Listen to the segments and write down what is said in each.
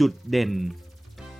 จุดเด่น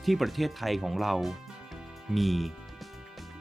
ที่ประเทศไทยของเรามี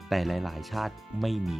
แต่หลาย ๆ ชาติไม่มี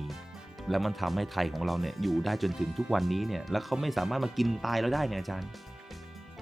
แล้วมันทำให้ไทยของเราเนี่ยอยู่ได้จนถึงทุกวันนี้เนี่ยแล้วเขาไม่สามารถมากินตายเราได้เนี่ยอาจารย์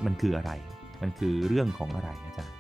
มันคืออะไร มันคือเรื่องของอะไรอาจารย์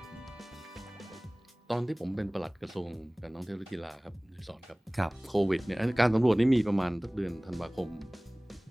ตอนที่ผมเป็นปลัดกระทรวงการท่องเที่ยวและกีฬาครับสอนครับครับโควิดเนี่ยการสำรวจนี่มีประมาณสักเดือนธันวาคม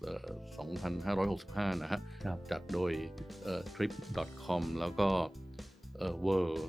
เอ่อ2565 นะฮะครับจัดโดยเอ่อ trip.com แล้วก็เอ่อ World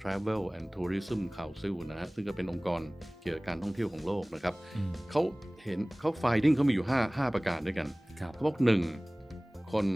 Travel and Tourism Council นะฮะซึ่งก็เป็นองค์กรเกี่ยวกับการท่องเที่ยวของโลกนะครับอืมเขาเห็นเขา finding เขามีอยู่ 5 5 ประการด้วยกันครับเขาบอกหนึ่งคน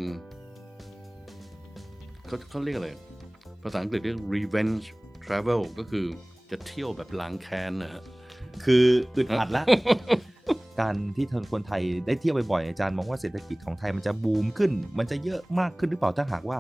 เขาเขาเรียกอะไร ภาษาอังกฤษเรียก revenge travel ก็คือจะเที่ยวแบบล้างแค้นนะฮะคืออึดอัดละ การที่ทางคนไทยได้เที่ยวบ่อยๆอาจารย์มองว่าเศรษฐกิจของไทยมันจะบูมขึ้น มันจะเยอะมากขึ้นหรือเปล่าถ้าหากว่า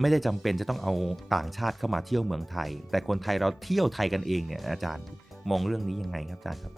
ไม่ได้จำเป็นจะต้องเอาต่างชาติเข้ามาเที่ยวเมืองไทย แต่คนไทยเราเที่ยวไทยกันเองเนี่ยอาจารย์มองเรื่องนี้ยังไงครับอาจารย์ครับ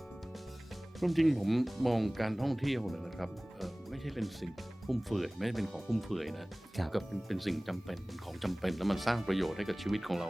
ความจริงผมมองการท่องเที่ยวเนี่ยนะครับเอ่อไม่ใช่เป็นสิ่งฟุ่มเฟือยไม่ได้เป็นของฟุ่มเฟือยนะครับกับเป็นเป็นสิ่งจำเป็นเป็นของจำเป็น แล้วมันสร้างประโยชน์ให้กับชีวิตของเรา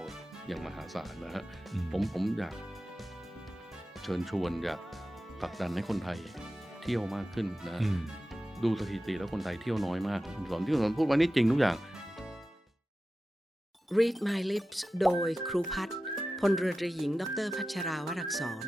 อย่างมหาศาลนะฮะอืมผมผมอยากเชิญชวนอยากผลักดันให้คนไทยเที่ยวมากขึ้นนะอืมดูสถิติแล้วคนไทยเที่ยวน้อยมากสอนที่สอนพูดไว้นี่จริงทุกอย่าง Read My Lips โดยครูพัฒน์พลเรือตรีหญิง ดรพัชราวรักษร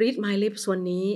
Read My Lips วันนี้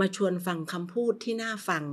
มาชวนฟังคำพูดที่น่าฟัง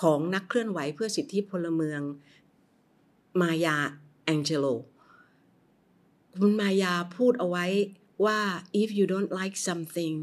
ของนักเคลื่อนไหวเพื่อสิทธิพลเมือง มายาแองเจโล คุณมายาพูดเอาไว้ว่า if you don't like something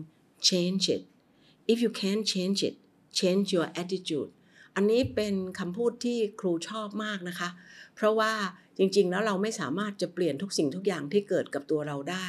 change it if you can't change it change your attitude อันนี้เป็นคำพูดที่ครูชอบมากนะคะ เพราะว่าจริง ๆ แล้วเราไม่สามารถจะเปลี่ยนทุกสิ่งทุกอย่างที่เกิดกับตัวเราได้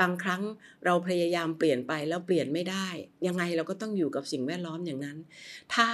บางครั้งเราพยายามเปลี่ยนไปแล้วเปลี่ยนไม่ได้ ยังไงเราก็ต้องอยู่กับสิ่งแวดล้อมอย่างนั้น ถ้า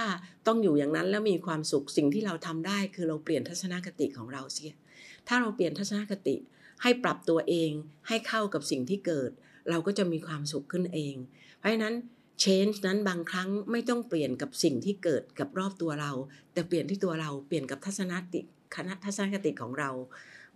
ต้องอยู่อย่างนั้นแล้วมีความสุขสิ่งที่เราทำได้ คือเราเปลี่ยนทัศนคติของเราเสีย ถ้าเราเปลี่ยนทัศนคติ ให้ปรับตัวเองให้เข้ากับสิ่งที่เกิด เราก็จะมีความสุขขึ้นเอง เพราะฉะนั้น change นั้นบางครั้งไม่ต้องเปลี่ยนกับสิ่งที่เกิดกับรอบตัวเรา แต่เปลี่ยนที่ตัวเราเปลี่ยนกับทัศนคติคณะทัศนคติของเรา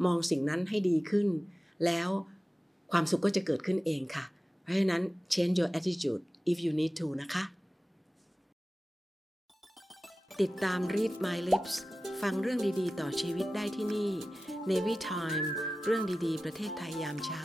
มองสิ่งนั้นให้ดีขึ้น แล้วความสุขก็จะเกิดขึ้นเองค่ะ เพราะฉะนั้น change your attitude if you need to นะคะ ติดตาม Read My Lips ฟังเรื่องดีๆ ต่อชีวิตได้ที่นี่ Navy Time เรื่องดีๆ ประเทศไทยยามเช้า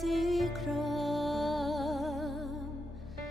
สีคราม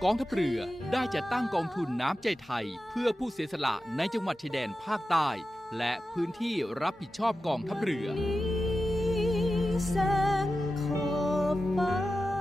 กองทัพเรือได้จัดตั้งกองทุนน้ำใจไทย เพื่อผู้เสียสละในจังหวัดชายแดนภาคใต้ และพื้นที่รับผิดชอบกองทัพเรือ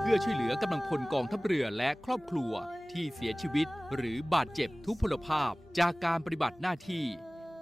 เพื่อช่วยเหลือกำลังพลกองทัพเรือและครอบครัวที่เสียชีวิต หรือบาดเจ็บทุพพลภาพจากการปฏิบัติหน้าที่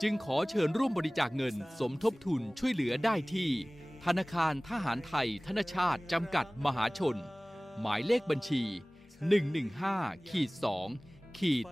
จึงขอเชิญร่วมบริจาคเงินสมทบทุนช่วยเหลือได้ที่ ธนาคารทหารไทยธนชาติ จำกัดมหาชน หมายเลขบัญชี 115ขีด2ขีด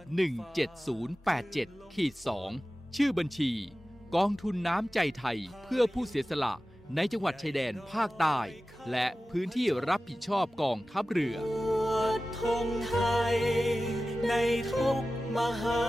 17087ขีด2ชื่อบัญชี กองทุนน้ำใจไทยเพื่อผู้เสียสละในจังหวัดชายแดนภาคใต้ และพื้นที่รับผิดชอบกองทัพเรือธงไทย ในทุกมหา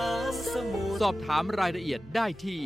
สมุทรสอบถามรายละเอียดได้ที่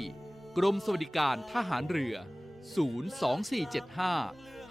กรมสวัสดิการทหารเรือ 02475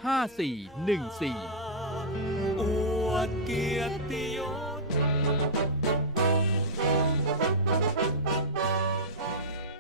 5414 อวดเกียรติยศ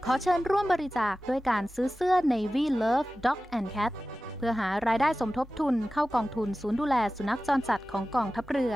ขอเชิญร่วมบริจาคด้วยการซื้อเสื้อ Navy Love Dog and Cat เพื่อหารายได้สมทบทุนเข้ากองทุนศูนย์ดูแลสุนัขจรจัดของกองทัพเรือ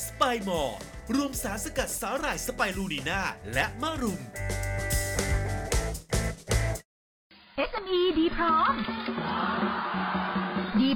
สไปมอร์รวมสารสกัดสาหร่ายสไปรูนีนาและมะรุม SME ดีพร้อม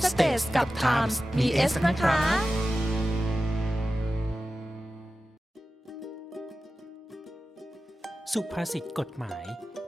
www.thestagetimes.com Stage กับ Times มี S นะคะ สุภาษิตกฎหมาย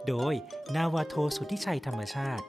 โดย นาวาโทสุทธิชัยธรรมชาติ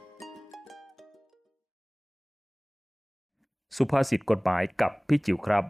สุภาษิตกฎหมายกับพี่จิ๋วครับ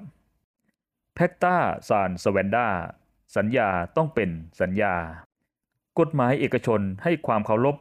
แพคตาซานสแวนดาสัญญาต้องเป็นสัญญา กฎหมายเอกชนให้ความเคารพ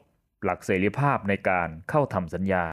หลักเสรีภาพในการเข้าทำสัญญา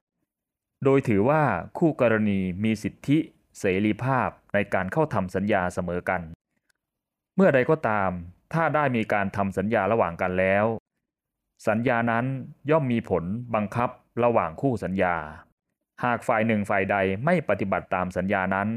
โดยถือว่าคู่กรณีมีสิทธิเสรีภาพในการเข้าทำสัญญาเสมอกัน เมื่อใดก็ตาม ถ้าได้มีการทำสัญญาระหว่างกันแล้ว สัญญานั้นย่อมมีผลบังคับระหว่างคู่สัญญา หากฝ่ายหนึ่งฝ่ายใดไม่ปฏิบัติตามสัญญานั้น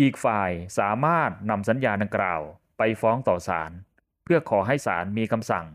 อีกฝ่ายสามารถนำสัญญาดังกล่าวไปฟ้องต่อศาลเพื่อขอให้ศาลมีคำสั่ง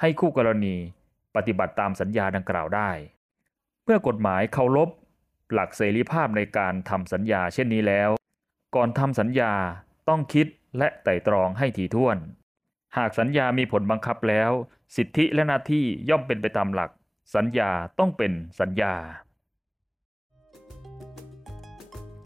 ให้คู่กรณีปฏิบัติตามสัญญาดังกล่าวได้ เมื่อกฎหมายเคารพหลักเสรีภาพในการทำสัญญาเช่นนี้แล้ว ก่อนทำสัญญาต้องคิดและไตร่ตรองให้ถี่ถ้วน หากสัญญามีผลบังคับแล้ว สิทธิและหน้าที่ย่อมเป็นไปตามหลัก สัญญาต้องเป็นสัญญา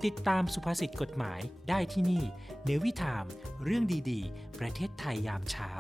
ติดตามสุภาษิตกฎหมายได้ที่นี่ เนวิทาม เรื่องดีๆ ประเทศไทยยามเช้า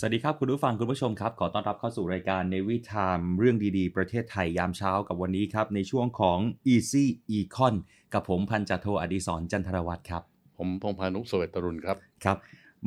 สวัสดีครับ คุณผู้ฟังคุณผู้ชมครับ ขอต้อนรับเข้าสู่รายการ Navy Time เรื่องดีๆ ประเทศไทยยามเช้ากับวันนี้ครับ ในช่วงของ Easy Econ กับผมพันจ่าโทอดิศรจันทรวัตรครับ ผมพงพานุสเวตรุณครับครับ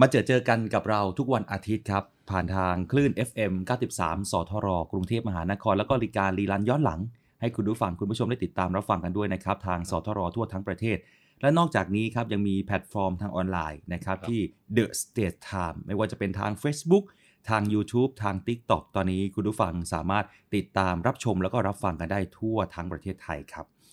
มาเจอเจอกันกับเราทุกวันอาทิตย์ครับ ผ่านทางคลื่น FM 93 สทร กรุงเทพมหานคร แล้วก็รายการรีลันย้อนหลัง ให้คุณผู้ฟังคุณผู้ชมได้ติดตามรับฟังกันด้วยนะครับทางสทรทั่วทั้งประเทศ และนอกจากนี้ครับยังมีแพลตฟอร์มทางออนไลน์นะครับที่ The State Time ไม่ว่าจะเป็นทาง Facebook ทาง YouTube ทาง TikTok ตอนนี้คุณผู้ฟังสามารถติดตามรับชมแล้วก็รับฟังกันได้ทั่วทั้งประเทศไทยครับ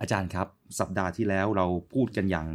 อาจารย์ครับ สัปดาห์ที่แล้วเราพูดกันอย่าง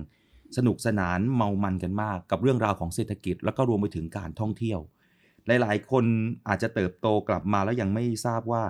สนุกสนานเมามันกันมากกับเรื่องราวของเศรษฐกิจ แล้วก็รวมไปถึงการท่องเที่ยว หลายๆ คนอาจจะเติบโตกลับมาแล้วยังไม่ทราบว่า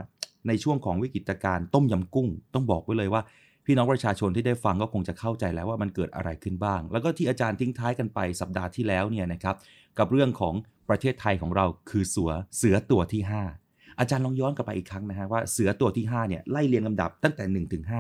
ในช่วงของวิกฤตการณ์ต้มยำกุ้ง ต้องบอกไว้เลยว่า พี่น้องประชาชนที่ได้ฟังก็คงจะเข้าใจแล้วว่ามันเกิดอะไรขึ้นบ้าง แล้วก็ที่อาจารย์ทิ้งท้ายกันไปสัปดาห์ที่แล้วเนี่ยนะครับกับเรื่องของประเทศไทยของเราคือเสือเสือตัวที่ 5 อาจารย์ลองย้อนกลับไปอีกครั้งนะฮะว่าเสือตัวที่5เนี่ยไล่เรียงลำดับตั้งแต่1นถึงห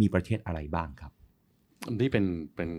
มีประเทศอะไรบ้างครับอันนี้เป็นเป็น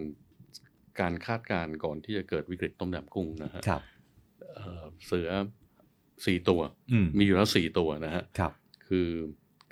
การคาดการณ์ก่อนที่จะเกิดวิกฤตต้มยำกุ้งนะฮะครับเอ่อเสือสี่ตัวอืมมีอยู่แล้วสี่ตัวนะฮะครับ คือ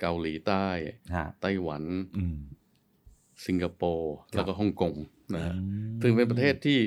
เกาหลีใต้ฮะไต้หวันอืม สิงคโปร์ครับแล้วก็ฮ่องกงนะฮะอืมถึงเป็นประเทศที่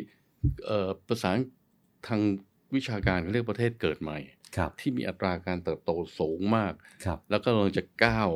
เอ่อภาษาทางวิชาการเขาเรียกประเทศเกิดใหม่ครับที่มีอัตราการเติบโตสูงมากครับแล้วก็กำลังจะก้าว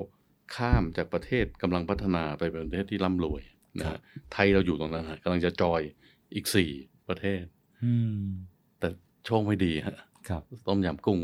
ข้ามจากประเทศกำลังพัฒนาไปเป็นประเทศที่ร่ำรวยนะฮะไทยเราอยู่ตรงนั้นฮะกำลังจะจอยอีกสี่ประเทศอืมแต่โชคไม่ดีฮะครับต้มยำกุ้ง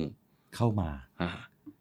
เข้ามาอ่า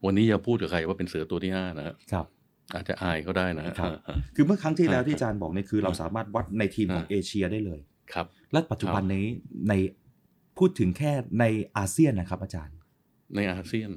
วันนี้อย่าพูดกับใครว่าเป็นเสือตัวที่ห้านะฮะครับ อาจจะอายเขาได้นะฮะครับอ่าคือเมื่อครั้งที่แล้วอ่าที่อาจารย์บอกเนี่ยคือเราสามารถวัดในทีมของอ่าเอเชียได้เลยครับ และปัจจุบันนี้ในพูดถึงแค่ในอาเซียนนะครับ อาจารย์ ในอาเซียน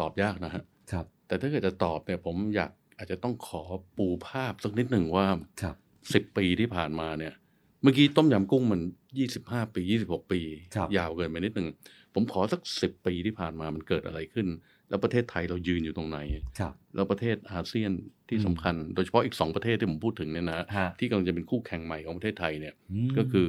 ตอบยากนะฮะครับ แต่ถ้าเกิดจะตอบเนี่ยผมอยากอาจจะต้องขอปูภาพสักนิดหนึ่งว่าครับสิบปีที่ผ่านมาเนี่ย เมื่อกี้ต้มยำกุ้งมันยี่สิบห้าปียี่สิบหกปีครับยาวเกินไปนิดหนึ่งผมขอสักสิบปีที่ผ่านมามันเกิดอะไรขึ้น แล้วประเทศไทยเรายืนอยู่ตรงไหนครับแล้วประเทศอาเซียนที่อืมสำคัญ โดยเฉพาะอีกสองประเทศที่ผมพูดถึงเนี่ยนะฮะที่กำลังจะเป็นคู่แข่งใหม่ของประเทศไทยเนี่ยมก็คือ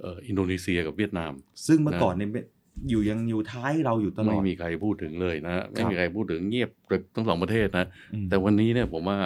เอ่ออินโดนีเซียกับเวียดนาม ซึ่งเมื่อก่อนเนี่ยอยู่ยังอยู่ท้ายเราอยู่ตลอไม่ดมีใครพูดถึงเลยนะฮะไม่ครับมีใครพูดถึงเงียบกริบทั้งสองประเทศนะอืมแต่วันนี้เนี่ยผมว่า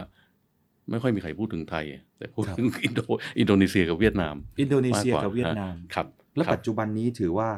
ไม่ค่อยมีใครพูดถึงไทย แต่พูดครับถึงอินโดอินโดนีเซียกับเวียดนาม อินโดนีเซียมากกว่ากับเวียดนามครับและครับปัจจุบันนี้ถือว่า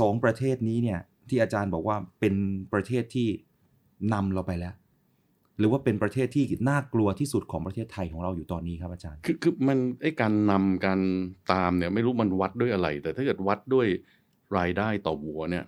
สองประเทศนี้เนี่ย ที่อาจารย์บอกว่าเป็นประเทศที่นำเราไปแล้ว หรือว่าเป็นประเทศที่น่ากลัวที่สุดของประเทศไทยของเราอยู่ตอนนี้ครับอาจารย์ คือคือมันไอ้การนำการตามเนี่ยไม่รู้มันวัดด้วยอะไร แต่ถ้าเกิดวัดด้วยรายได้ต่อหัวเนี่ย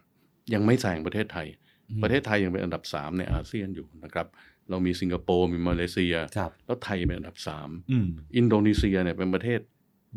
ยังไม่แซงประเทศไทยอืมประเทศไทยยังเป็นอันดับสามในอาเซียนอยู่นะครับเรามีสิงคโปร์มีมาเลเซียครับแล้วไทยเป็นอันดับสามอืมอินโดนีเซียเนี่ยเป็นประเทศ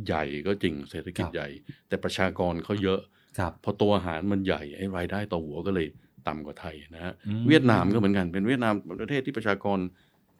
ใหญ่ก็จริงเศรษฐกิจครับใหญ่ แต่ประชากรเขาเยอะ ครับพอตัวอาหารมันใหญ่ไอ้รายได้ต่อหัวก็เลยต่ำกว่าไทยนะฮะอืมเวียดนามก็เหมือนกันเป็นเวียดนามประเทศที่ประชากร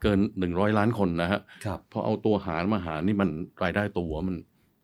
เกินหนึ่งร้อยล้านคนนะฮะครับพอเอาตัวหารมาหารนี่มันรายได้ตัวหัวมัน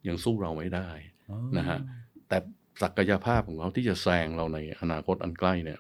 ยังสู้เราไม่ได้อ๋อนะฮะแต่ศักยภาพของเขาที่จะแซงเราในอนาคตอันใกล้เนี่ย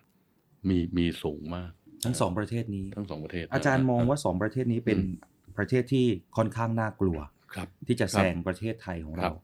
มีมีสูงมาก ทั้งสองประเทศนี้ทั้งสองประเทศ อาจารย์มองว่าสองประเทศนี้เป็นอืมประเทศที่ค่อนข้างน่ากลัวครับที่จะครับแซงประเทศไทยของครัเราบครับ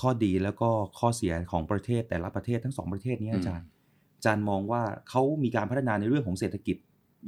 ข้อดีแล้วก็ข้อเสียของประเทศแต่ละประเทศทั้งสองประเทศนี้อืมอาจารย์ อาจารย์มองว่าเขามีการพัฒนาในเรื่องของเศรษฐกิจ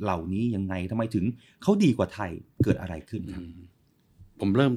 เหล่านี้ยังไงทำไมถึงเขาดีกว่าไทยเกิดอะไรขึ้นครับผมเริ่ม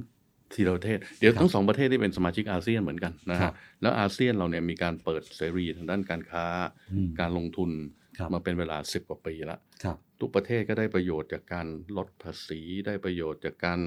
ทีละประเทศเดี๋ยวครับทั้งสองประเทศที่เป็นสมาชิกอาเซียนเหมือนกันนะครัฮะบแล้วอาเซียนเราเนี่ยมีการเปิดเสรีทางด้านการค้าอืมการลงทุนครับมาเป็นเวลาสิบกว่าปีแล้วครับทุกประเทศก็ได้ประโยชน์จากการลดภาษีได้ประโยชน์จากการ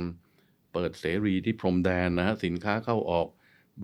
เปิดเสรีที่พรมแดนนะฮะสินค้าเข้าออก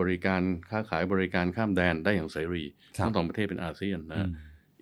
บริการค้าขายบริการข้ามแดนได้อย่างเสรีครับทั้งสองประเทศเป็นอาเซียนนะอืฮะม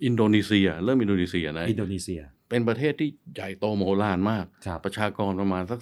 อินโดนีเซีย เริ่มอินโดนีเซียนะอินโดนีเซีย เป็นประเทศที่ใหญ่โตมโหฬารมากครับประชากรประมาณสัก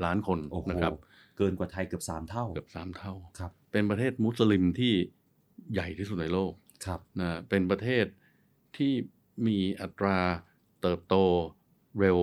270 ล้านคนโอ้โหนะครับเกินกว่าไทยเกือบสามเท่าเกือบสามเท่าครับเป็นประเทศมุสลิมที่ใหญ่ที่สุดในโลกครับนะเป็นประเทศที่มีอัตราเติบโตเร็ว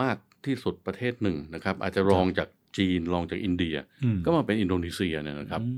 มากที่สุดประเทศหนึ่งนะครับ อาจจะรองจาก จีนรองจากอินเดียอืมก็มาเป็นอินโดนีเซียเนี่ยนะครับอื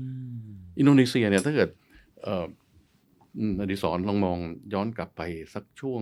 มอินโดนีเซียเนี่ยถ้าเกิดเอ่ออืมอดิศรลองมองย้อนกลับไปสักช่วง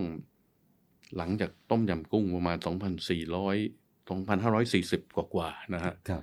หลังจากต้มยำกุ้งประมาณ 2,400 2,540 กว่ากว่าๆนะฮะครับ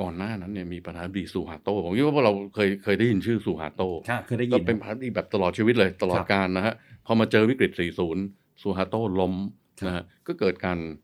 ก่อนหน้านั้นเนี่ยมีประธานาธิบดีซูฮาโตผมคิดว่าพวกเราเคยเคยได้ยินชื่อซูฮาโตครับเคยได้ยินก็เป็นประธานาธิบดีแบบตลอดชีวิตเลยตลอดครับการนะฮะพอมาเจอวิกฤต 40ซูฮาโตล้มครับนะฮะก็เกิดการเ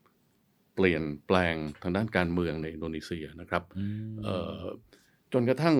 ปลี่ยนแปลงทางด้านการเมืองในอินโดนีเซียนะครับอืมเอ่อจนกระทั่ง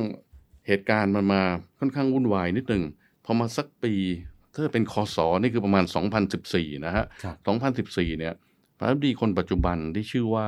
เหตุการณ์มันมาค่อนข้างวุ่นวายนิดหนึ่งพอมาสักปีถ้าเป็นคอสอนี่คือประมาณ 2014 นะฮะครับ2014 เนี่ยประธานาธิบดีคนปัจจุบันที่ชื่อว่า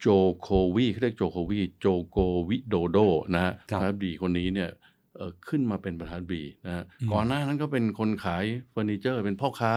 โจโควีเขาเรียกโจโควีโจโกวิโดโดนะฮะครับประธานาธิบดีคนนี้เนี่ยเอ่อขึ้นมาเป็นประธานาธิบดีนะฮะอืมก่อนหน้านั้นก็เป็นคนขายเฟอร์นิเจอร์ เป็นพ่อค้า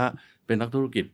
เป็นนักธุรกิจ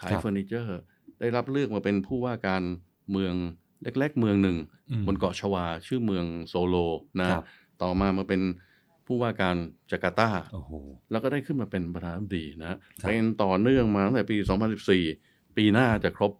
ขายครับเฟอร์นิเจอร์ ได้รับเลือกมาเป็นผู้ว่าการเมืองเล็ก ๆ เมืองหนึ่งอืมบนเกาะชวา ชื่อเมืองโซโลนะครับต่อมามาเป็นผู้ว่าการจาการ์ตาโอ้โหแล้วก็ได้ขึ้นมาเป็นประธานาธิบดีนะครับเป็นต่อเนื่องมาตั้งแต่ปี 2014 ปีหน้าจะครบ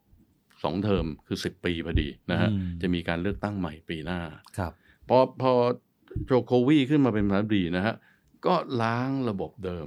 สองเทอมคือ 10 ปีพอดีนะฮะอืมจะมีการเลือกตั้งใหม่ปีหน้าครับพอพอโจโควีขึ้นมาเป็นประธานาธิบดีนะฮะก็ล้างระบบเดิม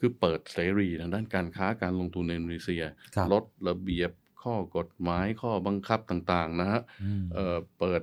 คือเปิดเสรีทางด้านการค้าการลงทุนในอินโดนีเซียครับลดระเบียบ ข้อกฎหมายข้อบังคับต่างๆนะฮะอืมเอ่อเปิด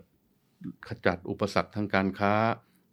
ขจัดอุปสรรคทางการค้า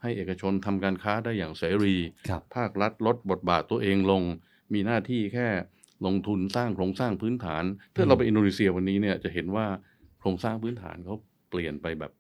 ให้เอกชนทำการค้าได้อย่างเสรีครับภาครัฐลดบทบาทตัวเองลง มีหน้าที่แค่ลงทุนสร้างโครงสร้างพื้นฐาน ถ้าเราไปอินโดนีเซียวันนี้เนี่ยจะเห็นว่าโครงสร้างพื้นฐานเขาเปลี่ยนไปแบบ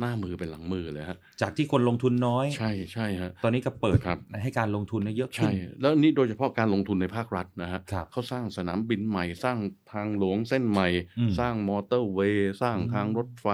หน้ามือเป็นหลังมือเลยฮะ จากที่คนลงทุนน้อย ใช่ใช่ฮะ ตอนนี้ก็เปิดครับให้การลงทุนเนี่ยเยอะขึ้ใช่นแล้วนี่โดยเฉพาะการลงทุนในภาครัฐนะฮะครับเขาสร้างสนามบินใหม่ สร้างทางหลวงเส้นใหม่อืมสร้างมอเตอร์เวย์ สร้างอืมทางรถไฟ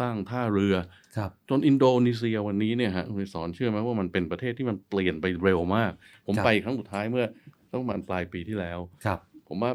สร้างท่าเรือครับจนอินโดนีเซียวันนี้เนี่ยฮะคุณสอนเชื่อไหมว่ามันเป็นประเทศที่มันเปลี่ยนไปเร็วมาก ผมครับไปครั้งสุดท้ายเมื่อต้องประมาณปลายปีที่แล้ว ครับ ผมว่า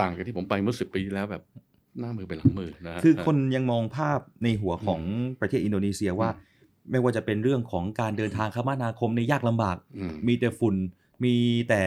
ต่างกับที่ผมไปเมื่อสิบปีที่แล้วแบบ หน้ามือเป็นหลังมือนะฮะคือคนยังมองภาพในหัวของประเทศอินโดนีเซียว่า ไม่ว่าจะเป็นเรื่องของการเดินทางคมนาคมในยยากลำบากอืมมีแต่ฝุ่นมีแต่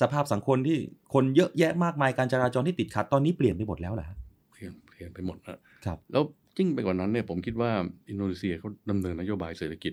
สภาพสังคมที่คนเยอะแยะมากมายการจราจรที่ติดขัดตอนนี้เปลี่ยนไปหมดแล้วเหรอฮะเปลี่ยนเปลี่ยนไปหมดนะครับ แล้วยิ่งไปกว่านั้นเนี่ยผมคิดว่าอินโดนีเซียเขาดำเนินนโยบายเศรษฐกิจ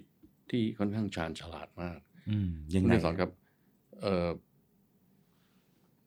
ที่ค่อนข้างชาญฉลาดมากอืมยังไงคุณดิสอนครับ เออ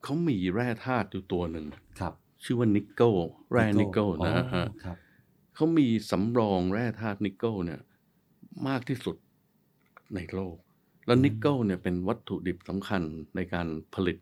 เขามีแร่ธาตุอยู่ตัวหนึ่งครับ ชื่อว่านิกเกิลแร่นิกเกิลอ๋อนะฮะครับเขามีสำรองแร่ธาตุนิกเกิลเนี่ย มากที่สุดในโลก แล้วนิกเกิลเนี่ยเป็นวัตถุดิบสำคัญในการผลิต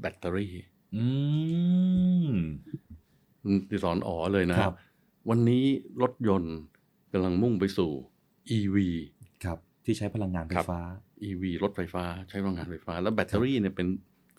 แบตเตอรี่ อืมคุณดิสอนอ๋อเลยนะครับวันนี้รถยนต์กำลังมุ่งไปสู่ EV ครับ ที่ใช้พลังงานไฟครับฟ้า EV รถไฟฟ้าใช้พลังงานไฟฟ้า แล้วแบตเตอรี่เนี่ยเป็น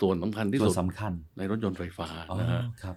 ส่วนสำคัญที่ตัวสุดสำคัญในรถยนต์ไฟฟ้าอ๋อนะฮะครับ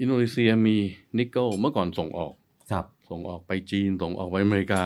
อินโดนีเซียมีนิกเกิลเมื่อก่อนส่งออกครับ ส่งออกไปจีน ส่งออกไปอเมริกา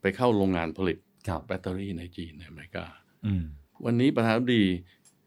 ไปเข้าโรงงานผลิตครับแบตเตอรี่ในจีนในอเมริกาอืมวันนี้ประธานาธิบดี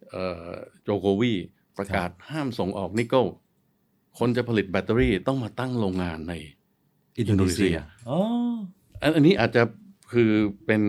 เอ่อโจโควีประกาศห้ามส่งออกนิกเกิลคนจะผลิตแบตเตอรี่ต้องมาตั้งโรงงานในอินโดนีเซียอ๋ออันอันนี้อาจจะคือเป็น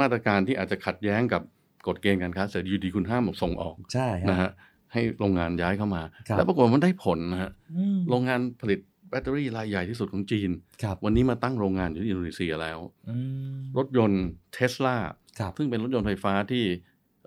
มาตรการที่อาจจะขัดแย้งกับกฎเกณฑ์การค้าเสรีอยู่ดีคุณห้ามส่งออกใช่ฮะนะฮะ ให้โรงงานย้ายเข้ามาครับแล้วปรากฏว่ามันได้ผลนะฮะอืมโรงงานผลิตแบตเตอรี่รายใหญ่ที่สุดของจีนครับวันนี้มาตั้งโรงงานอยู่ที่อินโดนีเซียแล้วอืมรถยนต์เทสลาครับซึ่งเป็นรถยนต์ไฟฟ้าที่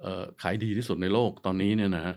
เอ่อขายดีที่สุดในโลกตอนนี้เนี่ยนะฮะ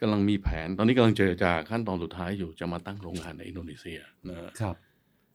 กำลังมีแผนตอนนี้กำลังเจรจาขั้นตอนสุดท้ายอยู่จะมาตั้งโรงงานในอินโดนีเซียนะฮะครับ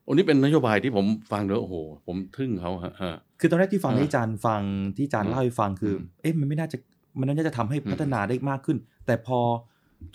อันนี้เป็นนโยบายที่ผมฟังแล้วโอ้โห ผมทึ่งเขาฮะฮะคือตอนแรกที่ฟังอ่าที่อาจารย์ฟังที่อาจารย์เล่าให้ฟังคืออมเอ๊ะมันไม่น่าจะ มันน่าจะทำให้อืมพัฒนาได้มากขึ้น แต่พอ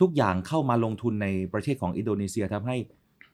ทุกอย่างเข้ามาลงทุนในประเทศของอินโดนีเซียทำให้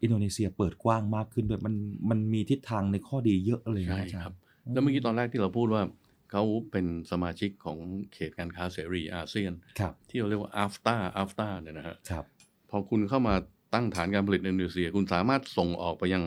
อินโดนีเซียเปิดกว้างมากขึ้นด้วยมันมันมีทิศทางในข้อดีเยอะเลยนะใช่อาจารย์ครับแล้วเมื่อกี้ตอนแรกที่เราพูดว่าเขาเป็นสมาชิกของเขตการค้าเสรีอาเซียนครับที่เราเรียกว่า AFTA AFTA เนี่ยนะฮะครับพอคุณเข้ามาตั้งฐานการผลิตในอินโดนีเซีย คุณสามารถส่งออกไปยัง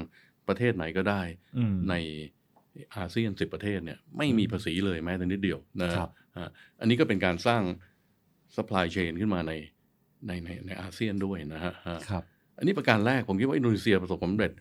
ประเทศไหนก็ได้อืมในอาเซียนสิบประเทศเนี่ยไม่มีภาษีเลยแม้แต่นิดเดียวนะครับ อะอันนี้ก็เป็นการสร้าง supply chain ขึ้นมาในในในในอาเซียนด้วยนะฮะฮะครับอันนี้ประการแรกผมคิดว่าอินโดนีเซียประสบความสำเร็จ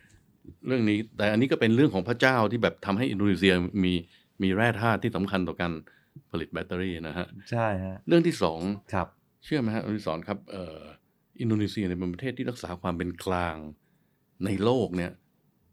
เรื่องนี้ แต่อันนี้ก็เป็นเรื่องของพระเจ้าที่แบบทำให้อินโดนีเซียมีมีแร่ธาตุที่สำคัญต่อการผลิตแบตเตอรี่นะฮะใช่ฮะเรื่องที่สองครับ เชื่อไหมฮะคุณสอนครับเอ่ออินโดนีเซียเนี่ยเป็นประเทศที่รักษาความเป็นกลางในโลกเนี่ย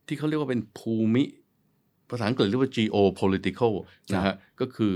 ที่เขาเรียกว่าเป็นภูมิภาษาอังกฤษเรียกว่า geopolitical นะฮะก็คือ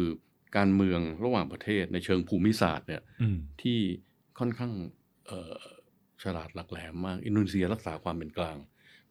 การเมืองระหว่างประเทศในเชิงภูมิศาสตร์เนี่ยอืมที่ค่อนข้างเอ่อฉลาดหลักแหลมมาก อินโดนีเซียรักษาความเป็นกลาง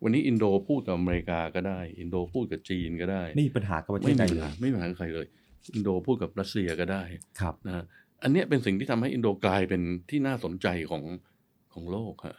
วันนี้อินโดพูดกับอเมริกาก็ได้ อินโดพูดกับจีนก็ได้ ไม่มีปัญหากับประเทศใดเลยไม่มีปัญหาไม่มีปัญหากับใครเลย อินโดพูดกับรัสเซียก็ได้ครับนะฮะอันเนี้ยเป็นสิ่งที่ทำให้อินโดกลายเป็นที่น่าสนใจของของโลกฮะ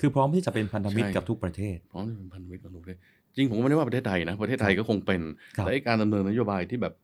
คือพร้อมที่จะเป็นพันธมิตรใช่กับทุกประเทศ พร้อมที่เป็นพันธมิตรกับโลกเลยจริงผมไม่ได้ว่าประเทศไทยนะประเทศไทยก็คงเป็นครับแต่ไอ้การดำเนินนโยบายที่แบบ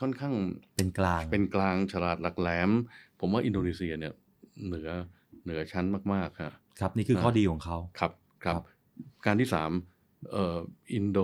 ค่อนข้างเป็นกลางเป็นกลางฉลาดหลักแหลม ผมว่าอินโดนีเซียเนี่ยเหนือเหนือชั้นมากๆฮะครับนี่คือข้อดีของเขาครับครับครับการที่สามเอ่ออินโด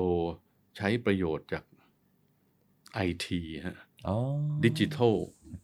ใช้ประโยชน์จากไอทีฮะอ๋อดิจิทัล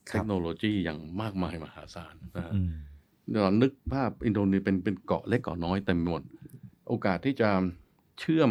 คเทรับคโนโลยีอย่างมากมายมหาศาลนะฮะอืมเรานึกภาพอินโดนีเซียเป็นเป็นเกาะเล็กเกาะน้อยเต็มไปหมด โอกาสที่จะเชื่อม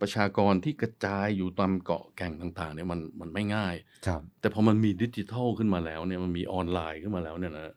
ประชากรที่กระจายอยู่ตามเกาะแก่งต่าง ๆ เนี่ยมันมันไม่ง่ายครับแต่พอมันมีดิจิทัลขึ้นมาแล้วเนี่ยมันมีออนไลน์ขึ้นมาแล้วเนี่ยนะ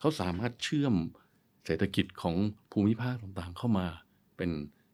เขาสามารถเชื่อมเศรษฐกิจของภูมิภาคต่างๆเข้ามาเป็น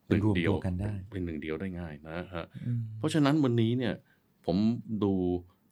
หนึ่งเป็นรวมเดียวตัวกันได้เป็นหนึ่งเดียวได้ง่ายนะฮะอืมเพราะฉะนั้นวันนี้เนี่ยผมดู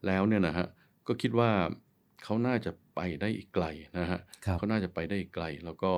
แล้วเนี่ยนะฮะก็คิดว่าเขาน่าจะไปได้อีกไกลนะฮะครับเขาน่าจะไปได้อีกไกล แล้วก็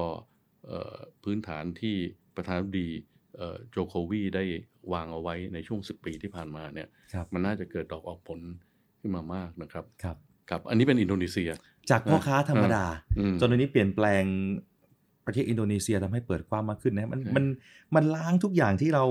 เอ่อพื้นฐานที่ประธานาธิบดีเอ่อโจโควีได้ วางเอาไว้ในช่วง 10 ปีที่ผ่านมาเนี่ยครับมันน่าจะเกิดดอกออกผลขึ้นมามากนะครับครับครับ อันนี้เป็นอินโดนีเซีย จากพ่อค้าธรรมดาอืมจนตอนนี้เปลี่ยนแปลงประเทศอินโดนีเซียทำให้เปิดกว้างมากขึ้นนะมันใช่มันมันล้างทุกอย่างที่เรา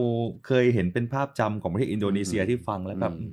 เคยเห็นเป็นภาพจำของประเทศอินโดนีเซียอืมที่ฟังแล้วแบบอืม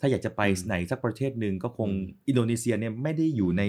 ถ้าอยากจะไปอืมไหนสักประเทศหนึ่งก็คงอืมอินโดนีเซียเนี่ยไม่ได้อยู่ใน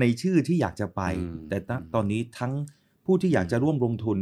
ในชื่อที่อยากจะไปอืมแต่ณตอนนี้ทั้งผู้ที่อยากจะร่วมลงทุน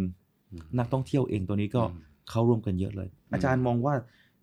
อืมนักท่องเที่ยวเองตัวนี้ก็อืม เข้าร่วมกันเยอะเลย อาจารย์มองว่า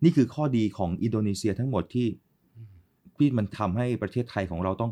นี่คือข้อดีของอินโดนีเซียทั้งหมดที่ที่มันทำให้ประเทศไทยของเราต้อง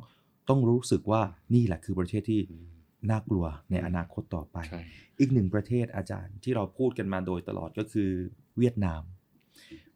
ต้องรู้สึกว่านี่แหละคือประเทศที่อืมน่ากลัวในอนาคตต่อไปใช่อีกหนึ่งประเทศอาจารย์ที่เราพูดกันมาโดยตลอดก็คือเวียดนาม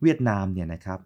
เวียดนามเนี่ยนะครับ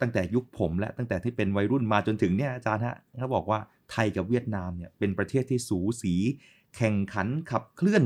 ตั้งแต่ยุคผมและตั้งแต่ที่เป็นวัยรุ่นมาจนถึงเนี่ยอาจารย์ฮะเขาบอกว่าไทยกับเวียดนามเนี่ยเป็นประเทศที่สูสี แข่งขันขับเคลื่อน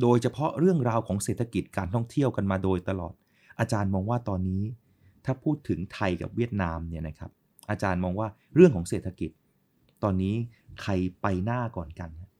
โดยเฉพาะเรื่องราวของเศรษฐกิจการท่องเที่ยวกันมาโดยตลอด อาจารย์มองว่าตอนนี้ ถ้าพูดถึงไทยกับเวียดนามเนี่ยนะครับ อาจารย์มองว่าเรื่องของเศรษฐกิจ ตอนนี้ใครไปหน้าก่อนกันฮะ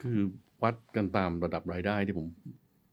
คือวัดกันตามระดับรายได้ที่ผม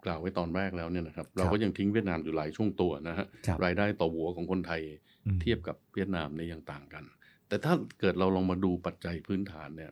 กล่าวไว้ตอนแรกแล้วเนี่ยนะครับ เราก็ยังทิ้งเวียดนามอยู่หลายช่วงตัวนะฮะครับรายได้ต่อหัวของคนไทยอืมเทียบกับเวียดนามเนี่ยยังต่างกัน แต่ถ้าเกิดเราลองมาดูปัจจัยพื้นฐานเนี่ย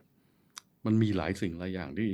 มันมีหลายสิ่งหลายอย่างที่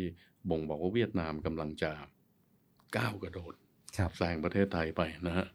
บ่งบอกว่าเวียดนามกำลังจะก้าวกระโดดครับแซงประเทศไทยไปนะฮะ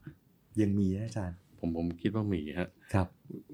ยังมีนะอาจารย์ ผมผมคิดว่ามีฮะครับ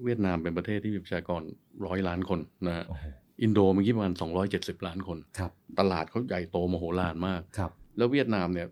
เวียดนามเป็นประเทศที่มีประชากรร้อยล้านคนนะฮะโอ้โหอินโดเมื่อกี้ประมาณ270 ล้านคนครับตลาดเขาใหญ่โตมโหฬารมากครับ แล้วเวียดนามเนี่ย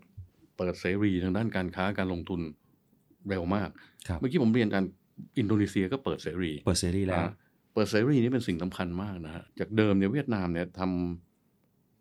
เปิดเสรีทางด้านการค้าการลงทุนเร็วมากครับเมื่อกี้ผมเรียนกันอินโดนีเซียก็เปิดเสรี เปิดเสรีแล้วนะเปิดเสรีนี่เป็นสิ่งสำคัญมากนะฮะ จากเดิมเนี่ยเวียดนามเนี่ยทำ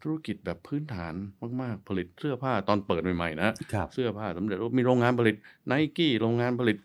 ธุรกิจแบบพื้นฐานมากๆ ผลิตเสื้อผ้าตอนเปิดใหม่ๆนะครับเสื้อผ้าสำเร็จรูปมีโรงงานผลิตไนกี้โรงงานผลิต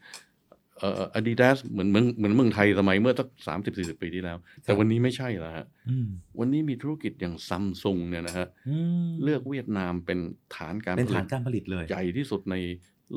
เอ่ออาดิดาสเหมือนเหมือนเหมือนเมืองไทยสมัยเมื่อสักสามสิบสี่สิบปีที่แล้ว แต่วันนี้ไม่ใช่แล้วฮะอืมวันนี้มีธุรกิจอย่างซัมซุงเนี่ยนะฮะอืมเลือกเวียดนามเป็นฐานการผลิตเป็นฐานการผลิตเลยใหญ่ที่สุดใน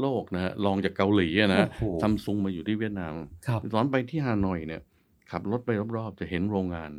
โลกนะฮะรองจากเกาหลีอะนะโอ้โหซัมซุงมาอยู่ที่เวียดนามครับตอนไปที่ฮานอยเนี่ยขับรถไปรอบๆ จะเห็นโรงงาน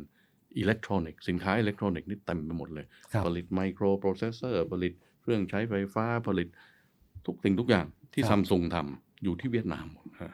อิเล็กทรอนิกส์สินค้าอิเล็กทรอนิกส์นี่เต็มไปหมดเลยครับผลิตไมโครโปรเซสเซอร์ ผลิตเครื่องใช้ไฟฟ้าผลิตทุกสิ่งทุกอย่างที่ครับซัมซุงทำอยู่ที่เวียดนามหมดฮะ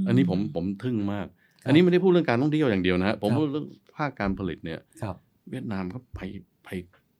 มอันนี้ผมผมทึ่งมากครับอันนี้ไม่ได้พูดเรื่องการท่องเที่ยวอย่างเดียวนะฮะผมครับพูดเรื่องภาคการผลิตเนี่ยครับเวียดนามเขาไปไป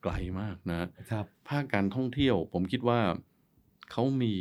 ไกลมากนะครับ ภาคการท่องเที่ยว ผมคิดว่าเขามี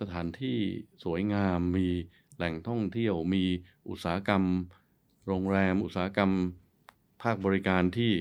สถานที่สวยงาม มีแหล่งท่องเที่ยว มีอุตสาหกรรม โรงแรมอุตสาหกรรมภาคบริการที่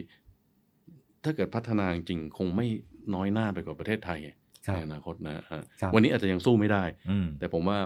ถ้าเกิดพัฒนาจริงๆคงไม่น้อยหน้าไปกว่าประเทศไทยครับในอนาคตนะฮะครับวันนี้อาจจะยังสู้ไม่ได้อืมแต่ผมว่า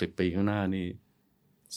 สิบปีข้างหน้านี่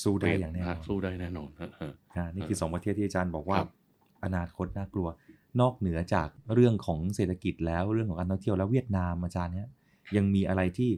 สู้ได้อย่างแน่นอนสู้ได้แน่นอนฮะฮะอ่านี่คือสองประเทศที่อาจารย์บอกว่าครับอนาคตน่ากลัว นอกเหนือจากเรื่องของเศรษฐกิจแล้วเรื่องของการท่องเที่ยวแล้วเวียดนามอาจารย์เนี้ยยังมีอะไรที่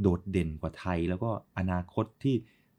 โดดเด่นกว่าไทย แล้วก็อนาคตที่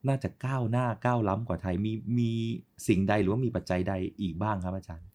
น่าจะก้าวหน้าก้าวล้ำกว่าไทยมีมีสิ่งใดหรือว่ามีปัจจัยใดอีกบ้างครับอาจารย์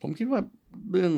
ผมคิดว่าเรื่อง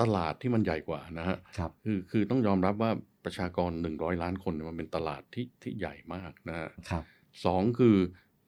ตลาดที่มันใหญ่กว่านะฮะครับคือคือต้องยอมรับว่าประชากรหนึ่งร้อยล้านคนเนี่ยมันเป็นตลาดที่ที่ใหญ่มากนะฮะครับสองคือ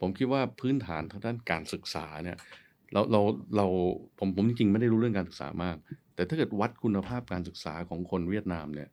ผมคิดว่าพื้นฐานทางด้านการศึกษาเนี่ยเราเราเราผมผมจริงๆไม่ได้รู้เรื่องการศึกษามาก แต่ถ้าเกิดวัดคุณภาพการศึกษาของคนเวียดนามเนี่ย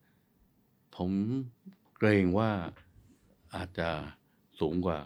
ผมเกรงว่าอาจจะ สูงกว่า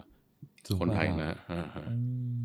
สูงกว่าคนไทยเรานะฮะฮะฮะอืม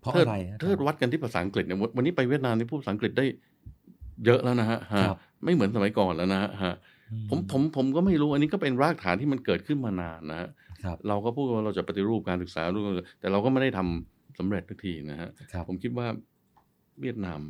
เพราะถ้าอะไรฮะถ้าวัดกันที่ภาษาอังกฤษเนี่ยวันวันนี้ไปเวียดนามนี่พูดภาษาอังกฤษได้เยอะแล้วนะฮะฮะครับไม่เหมือนสมัยก่อนแล้วนะฮะฮะอืผมผมผมก็ไม่รู้อันนี้ก็เป็นรากฐานที่มันเกิดขึ้นมานานนะฮะครับเราก็พูดว่าเราจะปฏิรูปการศึกษาด้วยแต่เราก็ไม่ได้ทำสำเร็จทุกทีนะฮะครับผมคิดว่าเวียดนาม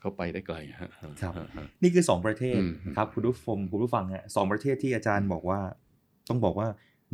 เขาไปได้ไกลฮะฮะครับฮะฮะนี่คือสองประเทศอืมครับคุณผู้ฟังคุณผู้ฟังฮะสองประเทศที่อาจารย์บอกว่า ต้องบอกว่า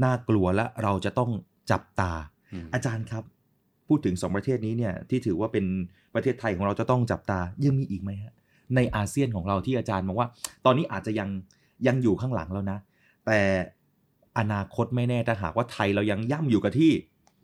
น่ากลัวและเราจะต้องจับตาอืมอาจารย์ครับ พูดถึงสองประเทศนี้เนี่ยที่ถือว่าเป็นประเทศไทยของเราจะต้องจับตายังมีอีกไหมฮะในอาเซียนของเราที่อาจารย์มองว่า ตอนนี้อาจจะยังยังอยู่ข้างหลังแล้วนะ แต่อนาคตไม่แน่ถ้าหากว่าไทยเรายังย่ำอยู่กับที่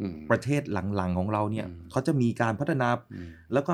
อืมประเทศหลังๆของเราเนี่ยอืมเขาจะมีการพัฒนาอืมแล้วก็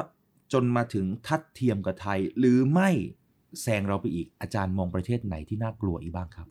จนมาถึงทัดเทียมกับไทย หรือไม่แซงเราไปอีกอาจารย์มองประเทศไหนที่น่ากลัวอีกบ้างครับ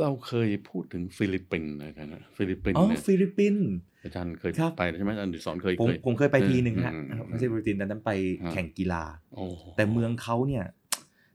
เราเคยพูดถึงฟิลิปปินส์นะฮะฟิลิปปินส์อ๋อเนี่ยฟิลิปปินส์อาจารย์เคยครับไปใช่ไหมอาจารย์ดิสอนเคยผมเคยผมเคยไปทีหนึ่งฮะอืมไม่ใช่ฟิลิปปินส์แต่นั้นไปฮะแข่งกีฬาโอ้โหแต่เมืองเขาเนี่ย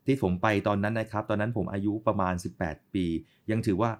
ที่ผมไปตอนนั้นนะครับ ตอนนั้นผมอายุประมาณ 18 ปี ยังถือว่า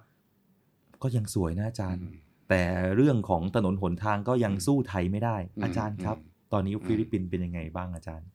ก็ยังสวยนะอาจารย์ แต่เรื่องของถนนหนทางก็ยังสู้ไทยไม่ได้อืมอาจารย์ครับ ตอนนี้ฟิลิปปินส์เป็นยังไงบ้างอาจารย์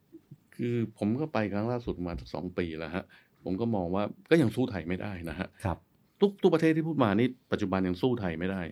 คือผมก็ไปครั้งล่าสุดมาสักสองปีแล้วฮะผมก็มองว่าก็ยังสู้ไทยไม่ได้นะฮะครับ ทุกทุกประเทศที่พูดมานี่ปัจจุบันยังสู้ไทยไม่ได้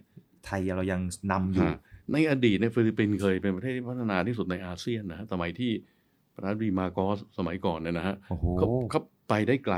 ไทยเรายังนำอยู่ฮะในอดีตในยฟิลิปปินส์เคยเป็นประเทศที่พัฒนาที่สุดในอาเซียนนะฮะสมัยที่ประธานาธิบดีมาร์กอสสมัยก่อนเนี่ยนะฮะโอ้โหเขาเขาไปได้ไกล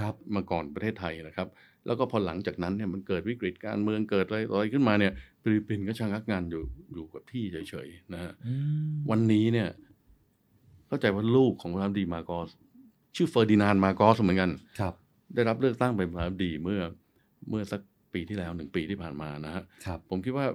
ครับมาก่อนประเทศไทยนะครับ แล้วก็พอหลังจากนั้นเนี่ยมันเกิดวิกฤตการเมืองเกิดอะไรอะไรขึ้นมาเนี่ยฟิลิปปินส์ก็ชะงักงันอยู่อยู่กับที่เฉยๆนะฮะอืมวันนี้เนี่ย เข้าใจว่าลูกของประธานาธิบดีมาร์กอสชื่อเฟอร์ดินานด์มาร์กอสเหมือนกันครับ ได้รับเลือกตั้งเป็นประธานาธิบดีเมื่อ เมื่อสักปีที่แล้วหนึ่งปีที่ผ่านมานะฮะครับผมคิดว่า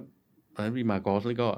ประธานาธิบดีมาร์กอสนี่ก็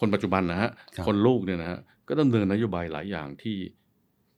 คนปัจจุบันนะฮะครับคนลูกเนี่ยนะฮะก็ดำเนินนโยบายหลายอย่างที่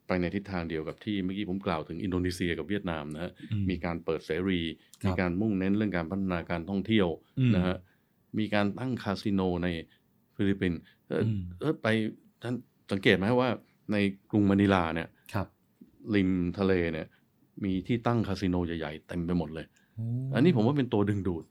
ไปในทิศทางเดียวกับที่เมื่อกี้ผมกล่าวถึงอินโดนีเซียกับเวียดนามนะฮะอืมมีการเปิดเสรีครับมีการมุ่งเน้นเรื่องการพัฒนาการท่องเที่ยวอืมนะฮะมีการตั้งคาสิโนในฟิลิปปินส์เอ่ออมเออไปท่านสังเกตไหมว่าในกรุงมะนิลาเนี่ยครับริมทะเลเนี่ย มีที่ตั้งคาสิโนใหญ่ๆเต็มไปหมดเลยโอ้อันนี้ผมว่าเป็นตัวดึงดูด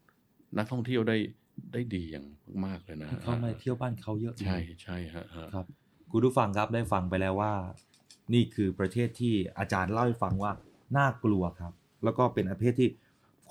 นักท่องเที่ยวได้ได้ดีอย่างมากๆเลยนะฮะเข้ามาเที่ยวบ้านเขาเยอะใช่ใช่ฮะฮะครับคุณผู้ฟังครับได้ฟังไปแล้วว่า นี่คือประเทศที่อาจารย์เล่าให้ฟังว่าน่ากลัวครับ แล้วก็เป็นประเทศที่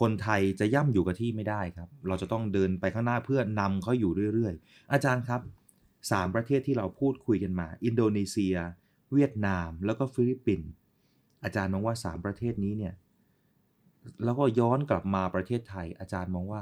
คนไทยจะย่ำอยู่กับที่ไม่ได้ครับ เราจะต้องเดินไปข้างหน้าเพื่อนำเขาอยู่เรื่อยๆ อาจารย์ครับสามประเทศที่เราพูดคุยกันมา อินโดนีเซีย เวียดนาม แล้วก็ฟิลิปปินส์อาจารย์มองว่าสามประเทศนี้เนี่ย แล้วก็ย้อนกลับมาประเทศไทย อาจารย์มองว่า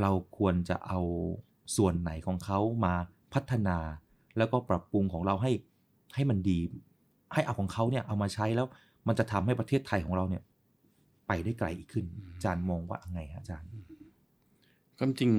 เราควรจะเอาส่วนไหนของเขามาพัฒนา แล้วก็ปรับปรุงของเราให้ให้มันดี ให้เอาของเขาเนี่ยเอามาใช้แล้วมันจะทำให้ประเทศไทยของเราเนี่ย ไปได้ไกลอีกขึ้น อาจารย์มองว่าไงฮะอาจารย์ความจริง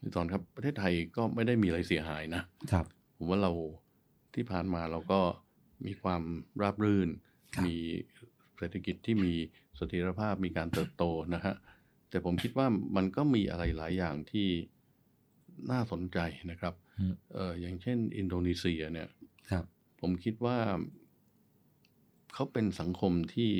พี่สอนครับประเทศไทยก็ไม่ได้มีอะไรเสียหายนะครับ ผมว่าเราที่ผ่านมาเราก็มีความราบรื่นครับมีเศรษฐกิจที่มีเส ถียรภาพมีการเติบโตนะฮะแต่ผมคิดว่ามันก็มีอะไรหลายอย่างที่น่าสนใจนะครับอืมเอออย่างเช่น อินโดนีเซียเนี่ยครับผมคิดว่าเขาเป็นสังคมที่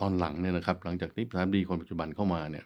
ตอนหลังเนี่ยนะครับ หลังจากที่ประธานาธิบดีคนปัจจุบันเข้ามาเนี่ย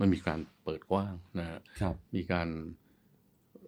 มันมีการเปิดกว้างนะฮะครับมีการ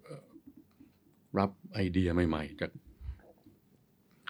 เอ่อรับไอเดียใหม่ ๆ จาก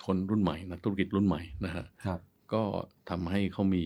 คนรุ่นใหม่นักธุรกิจรุ่นใหม่นะฮะครับ ก็ทำให้เขามี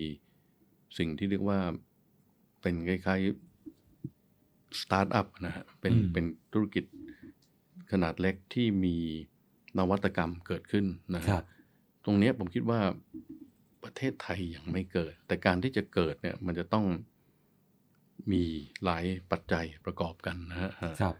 สิ่งที่เรียกว่าเป็นคล้ายๆสตาร์ทอัพนะฮะเป็นอืมเป็นธุรกิจขนาดเล็กที่มีนวัตกรรมเกิดขึ้นนะครัฮะบตรงเนี้ยผมคิดว่าประเทศไทยยังไม่เกิด แต่การที่จะเกิดเนี่ยมันจะต้องมีหลายปัจจัยประกอบกันนะฮะครับ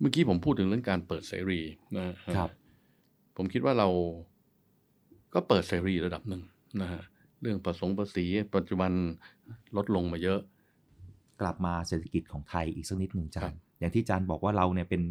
เมื่อกี้ผมพูดถึงเรื่องการเปิดเสรีนะฮะครับ ผมคิดว่าเรา ก็เปิดเสรีระดับหนึ่งนะฮะเรื่องประสงค์ภาษีปัจจุบันลดลงมาเยอะ กลับมาเศรษฐกิจของไทยอีกสักนิดหนึ่งอาจาครัรย์บอย่างที่อาจารย์บอกว่าเราเนี่ยเป็น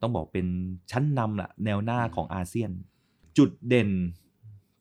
ต้องบอกเป็นชั้นนำละแนวหน้าของอาเซียน จุดเด่น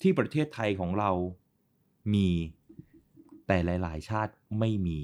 ที่ประเทศไทยของเรามีแต่หลาย ๆ ชาติไม่มี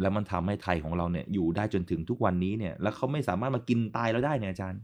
แล้วมันทำให้ไทยของเราเนี่ยอยู่ได้จนถึงทุกวันนี้เนี่ย แล้วเขาไม่สามารถมากินตายเราได้เนี่ยอาจารย์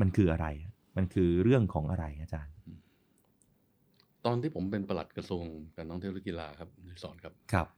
มันคืออะไร มันคือเรื่องของอะไรอาจารย์ ตอนที่ผมเป็นปลัดกระทรวงการท่องเที่ยวและกีฬาครับในสอนครับครับ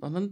ตอนนั้น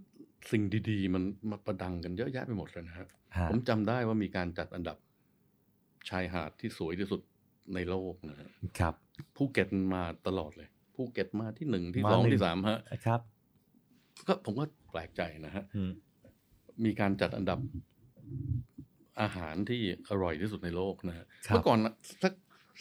สิ่งดีๆ มันมาประดังกันเยอะแยะไปหมดเลยนะฮะฮะผมจำได้ว่ามีการจัดอันดับชายหาดที่สวยที่สุดในโลกนะฮะครับภูเก็ตมาตลอดเลยภูเก็ตมาที่หนึ่งที่มาสองหนึ่งที่สามฮะครับ ก็ผมก็แปลกใจนะฮะอืมมีการจัดอันดับอาหารที่อร่อยที่สุดในโลกนะฮะครับเมื่อก่อนสัก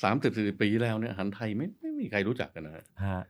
สามสิบสี่ปีที่แล้วเนี่ยอาหารไทยไม่ไม่มีใครรู้จักกันนะฮะฮะ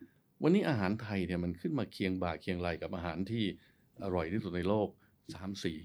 วันนี้อาหารไทยเนี่ยมันขึ้นมาเคียงบ่าเคียงไหลกับอาหารที่อร่อยที่สุดในโลกสามสี่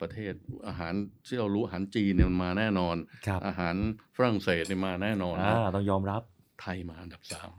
ประเทศอาหารที่เรารู้อาหารจีนเนี่ยมันมาแน่นอนครับอาหารฝรั่งเศสเนี่ยมาแน่นอนอ่านะต้องยอมรับไทยมาอันดับสาม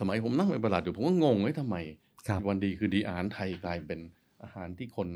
สมัยผมนั่งเป็นประหลาดอยู่ผมก็งงว่าทำไมครับวันดีคือดีอาหารไทยกลายเป็นอาหารที่คน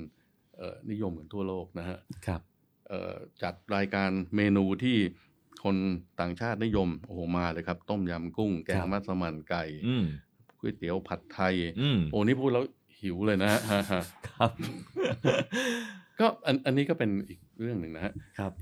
เอ่อนิยมกันทั่วโลกนะฮะครับเอ่อจัดรายการเมนูที่ คนต่างชาตินิยมโอ้โหมาเลยครับ ต้มยำกุ้งแกคงรับมัสมั่นไก่อืมก๋วยเตี๋ยวผัดไทยอืมโอ้นี่พูดแล้วหิวเลยนะฮะครับ ก็อันอันนี้ก็เป็นอีกเรื่องหนึ่งนะฮะครับ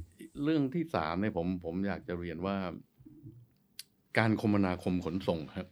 เรื่องที่สามเนี่ยผมผมอยากจะเรียนว่า การคมนาคมขนส่งครับ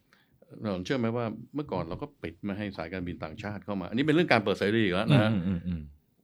เราเชื่อไหมว่าเมื่อก่อนเราก็ปิดไม่ให้สายการบินต่างชาติเข้ามา อันนี้เป็นเรื่องการเปิดเสรีอีกแล้วนะฮะอืมอืมอืม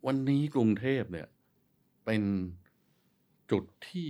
วันนี้กรุงเทพเนี่ย เป็นจุดที่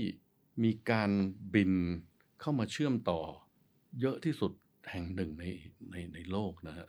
มีการบินเข้ามาเชื่อมต่อ เยอะที่สุดแห่งหนึ่งในในในโลกนะฮะ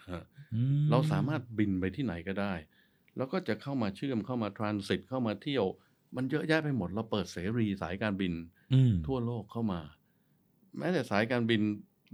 อืมเราสามารถบินไปที่ไหนก็ได้ แล้วก็จะเข้ามาเชื่อมเข้ามาทรานสิตเข้ามาเที่ยว มันเยอะแยะไปหมด เราเปิดเสรีสายการบินอืมทั่วโลกเข้ามา แม้แต่สายการบิน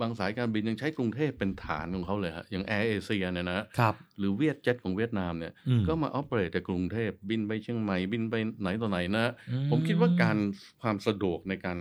บางสายการบินยังใช้กรุงเทพเป็นฐานของเขาเลยฮะอย่างแอร์เอเชียเนี่ยนะครับหรือเวียดเจ็ตของเวียดนามเนี่ยอืมก็มา operate จากกรุงเทพบินไปเชียงใหม่บินไปไหนต่อไหนนะอืมผมคิดว่าการความสะดวกในการ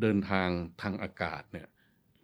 เดินทางทางอากาศเนี่ย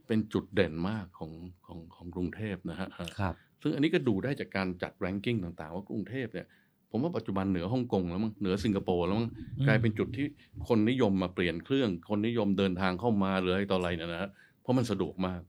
เป็นจุดเด่นมากของของของกรุงเทพนะฮะครับซึ่งอันนี้ก็ดูได้จากการจัด ranking ต่างๆ ว่ากรุงเทพเนี่ยผมว่าปัจจุบันเหนือฮ่องกงแล้วมั้งเหนือสิงคโปร์แล้วมั้งอืมกลายเป็นจุดที่คนนิยมมาเปลี่ยนเครื่อง คนนิยมเดินทางเข้ามาหรืออะไรต่ออะไรเนี่ยนะฮะเพ ราะมันสะดวกมาก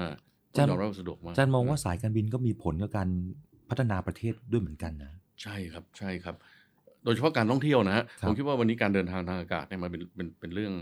ฮะอาจารย์ยอมรับว่าสะดวกมากอาจารย์มองว่าสายการบินก็มีผลกับการพัฒนาประเทศด้วยเหมือนกันนะใช่ครับใช่ครับ โดยเฉพาะการท่องเที่ยวนะฮะครับผมคิดว่าวันนี้การเดินทางทางอากาศเนี่ยมันเป็นเป็นเป็นเรื่อง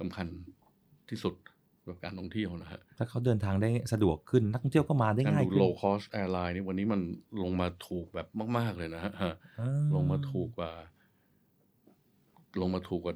สำคัญที่สุดกับการท่องเที่ยวนะฮะถ้าเขาเดินทางได้สะดวกขึ้นนักท่องเที่ยวก็มาได้การง่ายดูขึ้น low cost airline นี่วันนี้มันลงมาถูกแบบมาก ๆเลยนะฮะอ่าลงมาถูกกว่า ลงมาถูกกว่า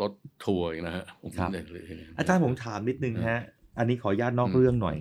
รถทัวร์อีกนะฮะผมครับเนี่ยเลยอาจารย์ผมถามนิดนึงอืมฮะ อันนี้ขออนุญาตนอกอืมเรื่องหน่อย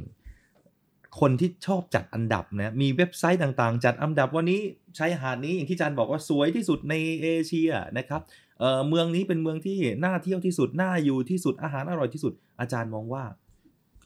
คนที่ชอบจัดอันดับนะมีเว็บไซต์ต่างๆ จัดอันดับวันนี้ชายหาดนี้อย่างที่อาจารย์บอกว่าสวยที่สุดในเอเชียนะครับเอ่อเมืองนี้เป็นเมืองที่น่าเที่ยวที่สุดน่าอยู่ที่สุดอาหารอร่อยที่สุด อาจารย์มองว่า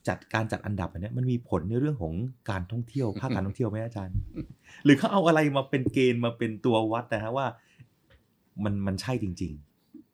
จัดการจัดอันดับอันเนี้ยมันมีผลในเรื่องของการท่องเที่ยวภาคการท่องเที่ยวไหมอาจารย์ หรือเขาเอาอะไรมาเป็นเกณฑ์มาเป็นตัววัดนะฮะว่า มันมันใช่จริง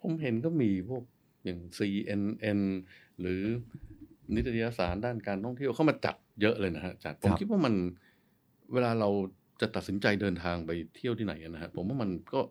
ผมเห็นก็มีพวกอย่าง CNN หรือ นิตยสารด้านการท่องเที่ยวเข้ามาจัดเยอะเลยนะฮะจัดผมครับคิดว่ามันเวลาเราจะตัดสินใจเดินทางไปเที่ยวที่ไหนนะฮะผมว่ามันก็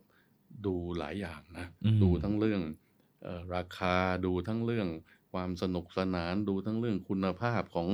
ดูหลายอย่างนะอืมดูทั้งเรื่องเออราคาดูทั้งเรื่องความสนุกสนานดูทั้งเรื่องคุณภาพของ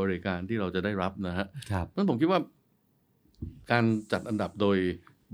บริการที่เราจะได้รับนะฮะๆครับเพราะฉะนั้นผมคิดว่า การจัดอันดับโดย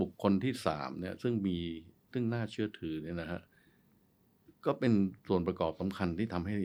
บุคคลที่สามเนี่ย ซึ่งมีซึ่งน่าเชื่อถือเนี่ยนะฮะก็เป็นส่วนประกอบสำคัญที่ทำให้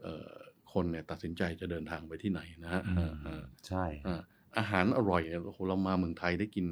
เอ่อ คนเนี่ยตัดสินใจจะเดินทางไปที่ไหนนะฮะอืมอ่าใช่อ่าอาหารอร่อยเนี่ยโอ้โหเรามาเมืองไทยได้กิน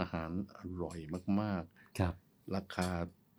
อาหารอร่อยมากครับๆราคา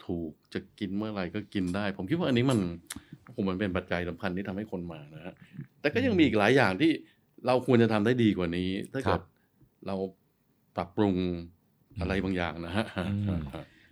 ถูกจะกินเมื่อไหร่ก็กินได้ ผมคิดว่าอันนี้มันโอ้โหมันเป็นปัจจัยสำคัญที่ทำให้คนมานะฮะแต่ก็ยังมีอีกหลายอย่างที่เราควรจะทำได้ดีกว่านี้ ถ้าครัเกิบดเราปรับปรุงอะไรบางอย่างนะฮะอืม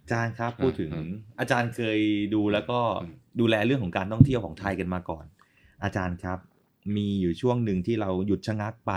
อาจารย์ครับพูดถึงอืมอาจารย์เคยดูแล้วก็อืมดูแลเรื่องของการท่องเที่ยวของไทยกันมาก่อน อาจารย์ครับ มีอยู่ช่วงหนึ่งที่เราหยุดชะงักไป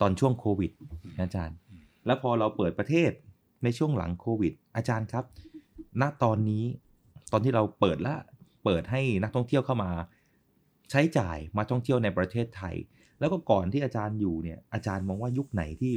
ตอนช่วงโควิดอาจารย์ แล้วพอเราเปิดประเทศในช่วงหลังโควิด อาจารย์ครับ ณตอนนี้ตอนที่เราเปิดละเปิดให้นักท่องเที่ยวเข้ามา ใช้จ่ายมาท่องเที่ยวในประเทศไทย แล้วก็ก่อนที่อาจารย์อยู่เนี่ยอาจารย์มองว่ายุคไหนที่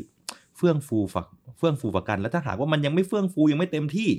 เฟื่องฟูฝักเฟื่องฟูฝักกัน แล้วถ้าหากว่ามันยังไม่เฟื่องฟูยังไม่เต็มที่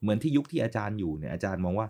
เหมือนที่ยุคที่อาจารย์อยู่เนี่ยอาจารย์มองว่า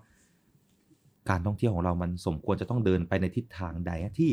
การท่องเที่ยวของเรามันสมควรจะต้องเดินไปในทิศทางใดที่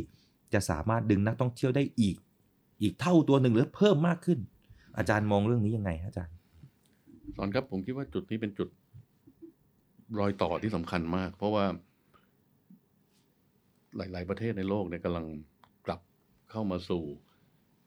จะสามารถดึงนักท่องเที่ยวได้อีก อีกเท่าตัวหนึ่งหรือเพิ่มมากขึ้น อาจารย์มองเรื่องนี้ยังไงฮะอาจารย์สอนครับผมคิดว่าจุดนี้เป็นจุดรอยต่อที่สำคัญมาก เพราะว่า หลาย ๆ ประเทศในโลกเนี่ยกำลังกลับเข้ามาสู่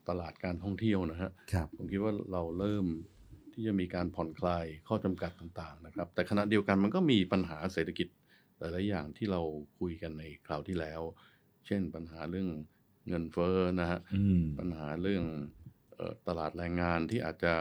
ตลาดการท่องเที่ยวนะฮะครับผมคิดว่าเราเริ่มที่จะมีการผ่อนคลายข้อจำกัดต่าง ๆ นะครับ แต่ขณะเดียวกันมันก็มีปัญหาเศรษฐกิจ หลาย ๆ อย่างที่เราคุยกันในคราวที่แล้ว เช่นปัญหาเรื่องเงินเฟ้อนะฮะอืมปัญหาเรื่องเออตลาดแรงงานที่อาจจะ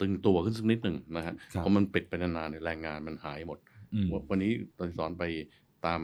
ตึงตัวขึ้นสักนิดหนึ่งนะฮะครับเพราะมันปิดไปนานๆเนี่ยแรงงานมันหายหมดอืมวันนี้ตอนสอนไปตาม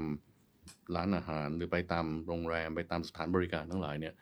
ร้านอาหารหรือไปตามโรงแรมไปตามสถานบริการทั้งหลายเนี่ย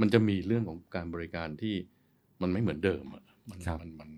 มันจะมีเรื่องของการบริการที่มันไม่เหมือนเดิมอะมันครับมันมัน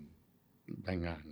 แรงงาน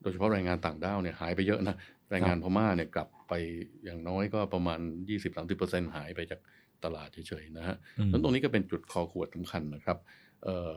โดยเฉพาะแรงงานต่างด้าวเนี่ยหายไปเยอะนะ แรงงานพม่าเนี่ยกลับไปอย่างน้อยก็ประมาณ 20-30%หายไปจากตลาดเฉยๆนะฮะอืมแล้วตรงนี้ก็เป็นจุดคอขวดสำคัญนะครับเอ่อ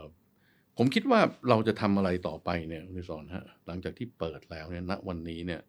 ผมคิดว่าเราจะทำอะไรต่อไปเนี่ยคุณสอนฮะหลังจากที่เปิดแล้วเนี่ยณวันนี้เนี่ย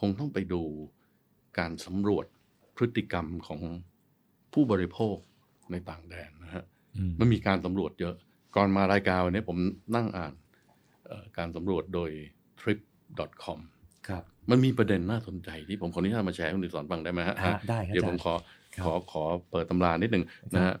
คงต้องไปดูการสำรวจพฤติกรรมของผู้บริโภคในต่างแดนนะฮะอืมมันมีการสำรวจเยอะ ก่อนมารายการวันนี้ผมนั่งอ่านเอ่อการสำรวจโดย trip.com ครับ มันมีประเด็นน่าสนใจที่ผมขออนุญาตมาแชร์ให้คุณดิสอนฟังได้ไหมฮะฮะได้ครับเดี๋ยวอาผจารมย์ขอครับขอขอเปิดตำรานิดหนึ่งนะฮะ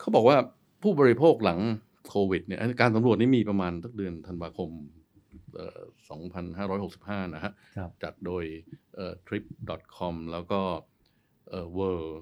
เขาบอกว่าผู้บริโภคหลังโควิดเนี่ยอันการสำรวจนี่มีประมาณตั้งเดือนธันวาคมเอ่อ2565 นะฮะครับจัดโดยเอ่อ trip.com แล้วก็เอ่อ world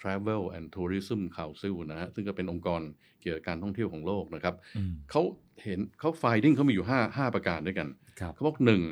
travel and tourism council นะฮะซึ่งก็เป็นองค์กรเกี่ยวกับการท่องเที่ยวของโลกนะครับอืมเขาเห็นเขาไฟดิ้งเขามีอยู่ห้าห้าประการด้วยกันครับเขาบอกหนึ่ง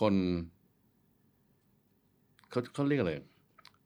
คนเขาเขาเรียกอะไร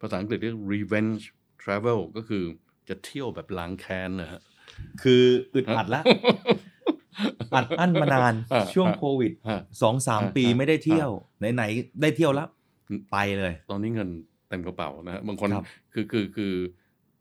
ภาษาอังกฤษเรียก revenge travel ก็คือจะเที่ยวแบบล้างแค้นนะฮะ คืออึดอัดละอัดอั้นมานานอ่าช่วงโควิดฮะสองสามอ่าปีอ่าไม่ได้เที่ยว ไหนๆได้เที่ยวแล้ว ไปเลย ตอนนี้เงินเต็มกระเป๋านะฮะบางคนครับคือคือคือ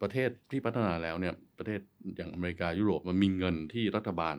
ประเทศที่พัฒนาแล้วเนี่ย ประเทศอย่างอเมริกายุโรปมันมีเงินที่รัฐบาล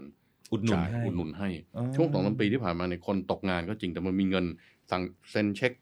อุดหนุนจ่ายให้อุดหนุนให้อ๋อช่วงสองสามปีที่ผ่านมาเนี่ยคนตกงานก็จริงแต่มันมีเงินสั่งเซ็นเช็ค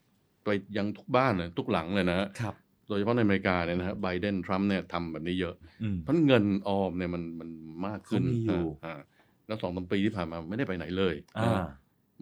ไปยังทุกบ้านเลยทุกหลังเลยนะฮะครับโดยเฉพาะในอเมริกาเนี่ยนะฮะไบเดนทรัมป์เนี่ยทำแบบนี้เยอะอืมเพราะเงินออมเนี่ยมันมันมากขึ้นเขามีอยู่อ่าอ่าแล้วสองสามปีที่ผ่านมาไม่ได้ไปไหนเลยอ่านะ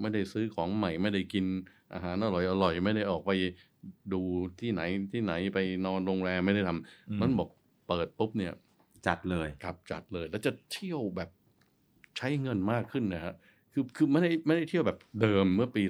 ไม่ได้ซื้อของใหม่ไม่ได้กินอาหารอร่อยอร่อยไม่ได้ออกไปดูที่ไหนที่ไหนไปนอนโรงแรมไม่ได้ทำอืมมันบอกเปิดปุ๊บเนี่ย จัดเลยครับจัดเลยแล้วจะเที่ยวแบบ ใช้เงินมากขึ้นนะฮะคือคือไม่ได้ไม่ได้เที่ยวแบบเดิมเมื่อปี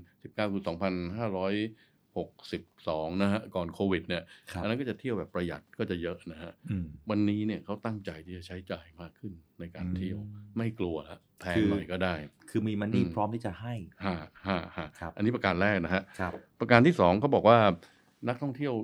2019คือ2562 นะฮะก่อนโควิดเนี่ยครับอันนั้นก็จะเที่ยวแบบประหยัดก็จะเยอะนะฮะอืมวันนี้เนี่ยเขาตั้งใจที่จะใช้จ่ายมากขึ้นในการเที่ยวอืมไม่กลัวละแพงคือหน่อยก็ได้ คือมีมันนี่อืมพร้อมที่จะให้ฮ่าฮ่าฮ่าครับอันนี้ประการแรกนะฮะครับประการที่สองเขาบอกว่านักท่องเที่ยว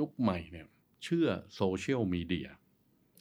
ยุคใหม่เนี่ยเชื่อโซเชียลมีเดีย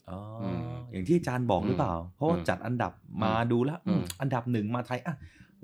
อ๋ออมอย่างที่อาจารย์บอกหรือเปล่า เพราะว่าอืมจัดอันดับมาดูแล้วอืมอืมอันดับหนึ่งมาไทยอะ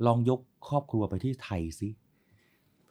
ลองยกครอบครัวไปที่ไทยสิ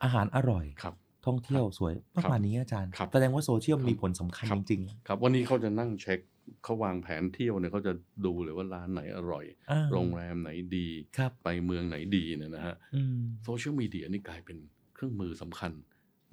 อาหารอร่อยครับ ท่องเที่ยวสวยประมาณนี้อาจารย์แสดงว่าโซเชียลมีผลสำคัญจริงครับวันนี้เขาจะนั่งเช็คเขาวางแผนเที่ยวเนี่ยเขาจะดูเลยว่าร้านไหนอร่อยอ่าโรงแรมไหนดีครับไปเมืองไหนดีเนี่ยนะฮะๆอืมโซเชียลมีเดียนี่กลายเป็นเครื่องมือสำคัญ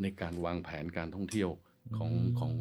ในการวางแผนการท่องเที่ยวของอืมของ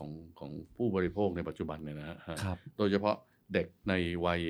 ของของผู้บริโภคในปัจจุบันเนี่ยนะฮะครับโดยเฉพาะเด็กในวัย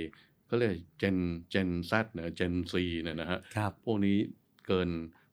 เขาเรียกเจนเจนซเนี่ยเจนซีเนี่ยนะฮะครับพวกนี้เกิน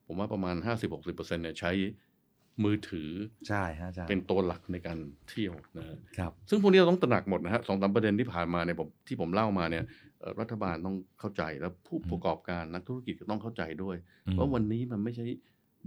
ผมว่าประมาณ 50-60%เนี่ยใช้มือถือใช่ฮะอาจารย์เป็นตัวหลักในการเที่ยวนะฮะครับซึ่งพวกนี้เราต้องตระหนักหมดนะฮะสองสามประเด็นที่ผ่านมาเนี่ยผมที่ผมเล่ามาเนี่ยเอ่อรัฐบาลต้องเข้าใจแล้วผู้ประกอบการนักธุรกิจก็ต้องเข้าใจด้วยอืมว่าวันนี้มันไม่ใช่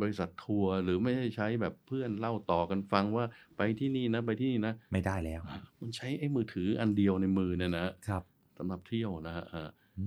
บริษัททัวร์หรือไม่ได้ใช้แบบเพื่อนเล่าต่อกันฟังว่าไปที่นี่นะ ไปที่นี่นะ ไม่ได้แล้ว มันใช้ไอ้มือถืออันเดียวในมือเนี่ยนะครับสำหรับเที่ยวนะฮะอ่าอื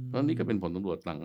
มแล้วนี่ก็เป็นผลสำรวจหลัง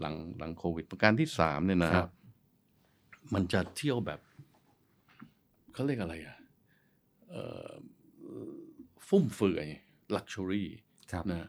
หลังหลังโควิด ประการที่สามเนี่ยนะฮะครับมันจะเที่ยวแบบเขาเรียกอะไรอะเอ่อฟุ่มเฟือย luxury ครับนะ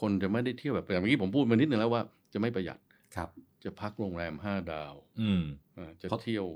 คนจะไม่ได้เที่ยวแบบอย่างเมื่อกี้ผมพูดมานิดนึงแล้วว่าจะไม่ประหยัด ครับ จะพักโรงแรมห้าดาว อืมอ่าจะเพราะเที่ยว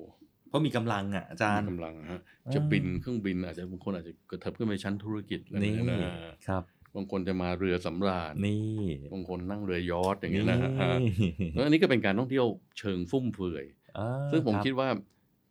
เพราะมีกำลังอะอาจารย์มีกำลังฮะอ่าจะบินเครื่องบินอาจจะบางคนอาจจะกระเถิบขึ้นไปชั้นธุรกิจอะไรนี่แบบนะครับบางคนจะมาเรือสำราญนี่บางคนนั่งเรือยอชต์อย่างเงี้ยนะฮะนี่แล้วอันนี้ก็เป็นการท่องเที่ยวเชิงฟุ่มเฟือยอ่าซึ่งผมรับคิดว่า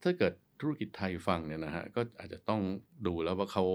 ถ้าเกิดธุรกิจไทยฟังเนี่ยนะฮะก็อาจจะต้องดูแล้วว่าเขา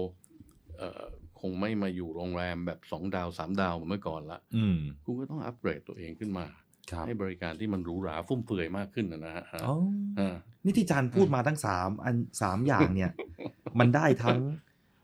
เอ่อคงไม่มาอยู่โรงแรมแบบสองดาวสามดาวเหมือนเมื่อก่อนละอืมคุณก็ต้องอัปเกรดตัวเองขึ้นมาครับ ให้บริการที่มันหรูหราฟุ่มเฟือยมากขึ้นนะนะฮะอ๋ออ่านี่ที่อาจารย์พูดมาทั้งสามอันสามอย่างเนี่ย มันได้ทั้ง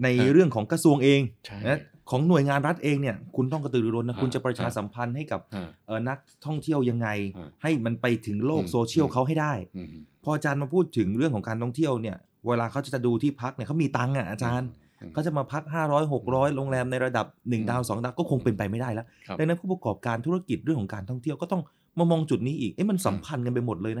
ในฮะเรื่องของกระทรวงเองใช่นะของหน่วยงานรัฐเองเนี่ย คุณต้องกระตือรือร้นนะฮะคุณจะประชาฮะสัมพันธ์ให้กับฮะเอ่อนักท่องเที่ยวยังไงฮะให้มันไปถึงโลกอืมโซเชียลอืมเขาให้ได้อืมพออาจารย์มาพูดถึงเรื่องของการท่องเที่ยวเนี่ย เวลาเขาจะดูที่พักเนี่ยเขามีตังค์อะอาจารย์อืม เขาจะมาพัก 500 600 โรงแรมในระดับอืม1ดาว 2 ดาว ก็คงเป็นไปไม่ได้แล้วครับดังนั้นผู้ประกอบการธุรกิจเรื่องของการท่องเที่ยวก็ต้องมามองจุดนี้อีก เอ๊ะมันสัมพันธ์กันไปหมดเลยน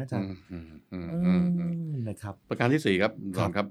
ะอาจารย์อืมอืมอือืมอืมมนะครับ ประการที่สี่ครับครับสอนครับ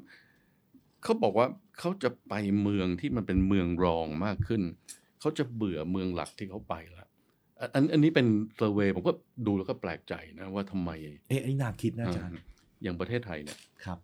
เขาบอกว่าเขาจะไปเมืองที่มันเป็นเมืองรองมากขึ้น เขาจะเบื่อเมืองหลักที่เขาไปแล้วอันอันอันนี้เป็น survey ผมก็ดูแล้วก็แปลกใจนะว่าทำไม เอ๊ะอันนี้น่าคิดนะอาจารย์อ่าอย่างประเทศไทยเนี่ยครับ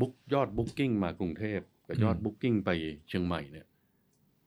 book ยอด booking มากรุงเทพ กับยอดอืม booking ไปเชียงใหม่เนี่ย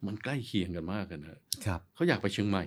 มันใกล้เคียงกันมากกันนะครับเขาอยากไปเชียงใหม่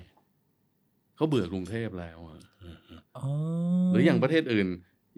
เขาเบื่อกรุงเทพแล้วอะอ๋อหรืออย่างประเทศอื่น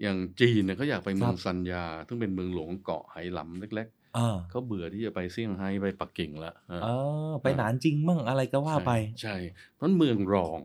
อย่างจีนเนี่ยเขาอยากไปเมืองครับซันยาซึ่งเป็นเมืองหลวงเกาะไหหลำเล็กอ่าๆเขาเบื่อที่จะไปเซี่ยงไฮ้ไปปักกิ่งละอ่าอ๋อไปหนานจริงมั่งอะไรก็ว่าไป ใช่เพราะเมืองรอง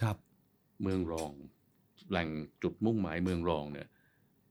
ครับ เมืองรอง แหล่งจุดมุ่งหมายเมืองรองเนี่ย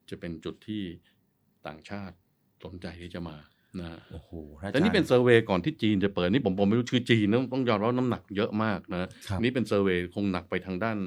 จะเป็นจุดที่ต่างชาติสนใจที่จะมา นะโอ้โหพระอาจารย์แต่นี่เป็นเซอร์เวยก่อนที่จีนจะเปิดนี่ผมผมไม่รู้ชื่อจีนนะต้องยอมรับว่าน้ำหนักเยอะมากนะครับนี่เป็น survey คงหนักไปทางด้าน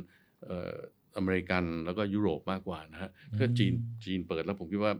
เอ่ออเมริกันแล้วก็ยุโรปมากกว่านะฮะถ้าจีนจีนเปิดแล้วผมคิดว่า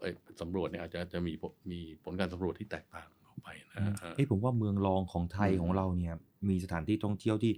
เอ่อสำรวจเนี่ยอาจจะจะมีผลมีผลการสำรวจที่แตกต่างออกไปนะฮะเอ้ยผมว่าเมืองรองของไทยอืมของเราเนี่ยมีสถานที่ท่องเที่ยวที่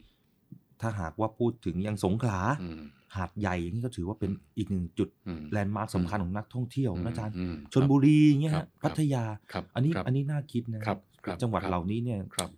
ถ้าหากว่าพูดถึงอย่างสงขลาอืม หาดใหญ่นี่ก็ถือว่าเป็นอีกหนึ่งจุดอืม landmark สำคัญของนักท่องเที่ยวอืมนะอาจารย์อืมชนบุรีอย่างเงี้ยครัฮะบพัทยาครับอันนี้ครับอันนี้น่าคิดนะครับครับจังหวัดครับเหล่านี้เนี่ยครับ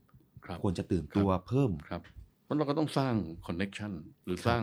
ครับควรจะตื่นตัวเพิ่มครับเพราะเราก็ต้องสร้างคอนเน็ชันหรือสร้าง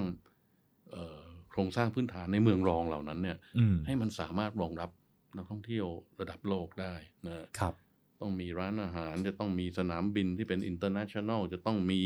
เอ่อโครงสร้างพื้นฐานในเมืองรองเหล่านั้นเนี่ยอืมให้มันสามารถรองรับนักท่องเที่ยวระดับโลกได้นะครับต้องมีร้านอาหารจะต้องมีสนามบินที่เป็น international จะต้องมี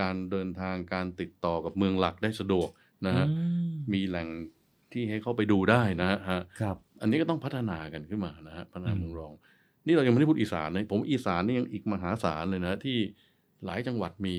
การเดินทางการติดต่อกับเมืองหลักได้สะดวก นะฮะอืมมีแหล่งที่ให้เข้าไปดูได้นะฮะครับ อันนี้ก็ต้องพัฒนากันขึ้นมานะฮะพัฒนาอืมเมืองรอง นี่เรายังไม่ได้พูดอีสานเลยผมอีสานนี่ยังอีกมหาศาลเลยนะที่หลายจังหวัดมี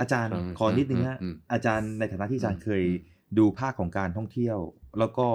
อาจารย์ครับขอนิดนึงฮะอืมอาจารย์ในฐานะที่อาจารย์อืมเคยดูภาคของการท่องเที่ยว แล้วก็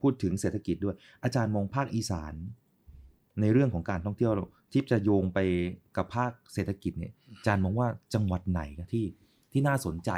พูดถึงเศรษฐกิจด้วย อาจารย์มองภาคอีสาน ในเรื่องของการท่องเที่ยวที่จะโยงไปกับภาคเศรษฐกิจเนี่ยอาจารย์มองว่าจังหวัดไหนครับที่ที่น่าสนใจ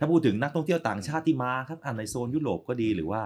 ถ้าพูดถึงนักท่องเที่ยวต่างชาติที่มาครับอ่าในโซนยุโรปก็ดีหรือว่า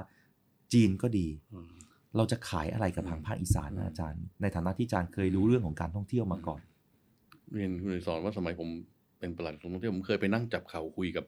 จีนก็ดีอืมเราจะขายอะไรกับทางภาคอีสานนะอาจารย์ ในฐานะที่อาจารย์เคยรู้เรื่องของการท่องเที่ยวมาก่อน เรียนคุณสอนว่าสมัยผมเป็นประหลัดกระทรวงท่องเที่ยวผมเคยไปนั่งจับเข่าคุยกับ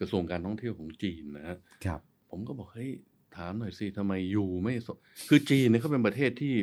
กระทรวงการท่องเที่ยวของจีนนะฮะครับผมก็บอกเฮ้ยถามหน่อยสิทำไมอยู่ไม่สคือจีนเนี่ยเขาเป็นประเทศที่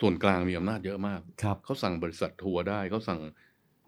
ส่วนกลางมีอำนาจเยอะมากครับเขาสั่งบริษัททัวร์ได้เขาสั่ง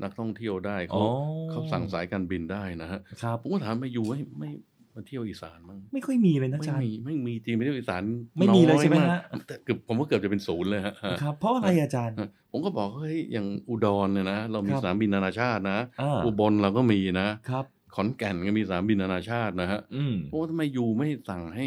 นักท่องเที่ยวได้เขาอ๋อเขาสั่งสายการบินได้นะฮะครับผมก็ถามมาอยู่ไม่ไม่มาเที่ยวอีสานมั้งไม่ค่อยมีเลยนะอาไม่จารย์มีไม่มีจีนไปเที่ยวอีสานไม่มีเลยใช่ไหมน้อากฮะแต่เกือบผมว่าเกือบจะเป็นศูนย์เลยฮะครับเพราะอะไรอาจารย์ ผมก็บอกเฮ้ยอย่างอุดรเนี่ยนะเรามีครับสนามบินนานาชาตินะอ่าอุบลเราก็มีนะครับขอนแก่นก็มีสนามบินนานาชาตินะฮะอืมเพราะว่าทำไมอยู่ไม่สั่งให้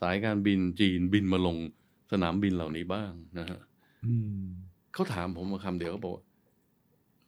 สายการบินจีนบินมาลงสนามบินเหล่านี้บ้างนะฮะอืมเขาถามผมมาคำเดียวเขาบอกว่า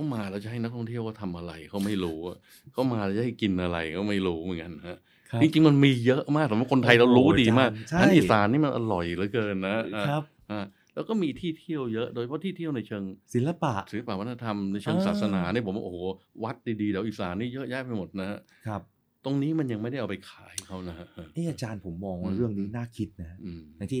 เขามาแล้วจะให้นักท่องเที่ยวเขาทำอะไรเขาไม่รู้อะเขามาแล้วจะให้กินอะไรก็ไม่รู้เหมือนกันฮะครับจริงๆมันมีเยอะมากสำหรับคนไทยเรารู้ดีมากใช่อันอีสานนี่มันอร่อยเหลือเกินนะครับอ่าแล้วก็มีที่เที่ยวเยอะ โดยเฉพาะที่เที่ยวในเชิงศิลปะศิลปวัฒนธรรมในเชิงอ่าศาสนาเนี่ยผมว่าโอ้โหวัดดีๆแถวอีสานนี่เยอะแยะไปหมดนะฮะครับ ตรงนี้มันยังไม่ได้เอาไปขายเขานะฮะเอออาจารย์ผมมองว่าอืมเรื่องนี้น่าคิดนะอืมในที่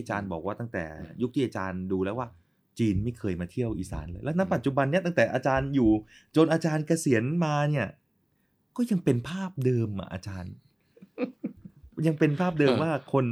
อาจารย์บอกว่าตั้งแต่ยุคที่อาจารย์ดูแล้วว่า จีนไม่เคยมาเที่ยวอีสานเลย แล้วณปัจจุบันเนี้ยตั้งแต่อาจารย์อยู่ จนอาจารย์เกษียณมาเนี่ย ก็ยังเป็นภาพเดิมอะอาจารย์ ยังเป็นภาพเดิมเออว่าคน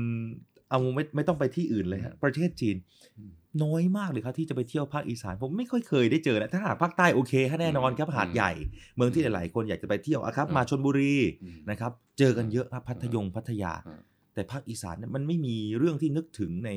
เอาไม่ไม่ต้องไปที่อื่นเลยฮะประเทศจีนอืมน้อยมากเลยครับที่จะไปเที่ยวภาคอีสาน ผมไม่ค่อยเคยได้เจอนะถ้าหากภาคใต้โอเคฮะแน่นอนครับอืมหาดใหญ่ เมืองที่หลายๆ คนอยากจะไปเที่ยวอะครับอืมมาชนบุรีอืมนะครับ เจอกันเยอะครับพัทยงพัทยาอืมแต่ภาคอีสานเนี่ยมันไม่มีเรื่องที่นึกถึงใน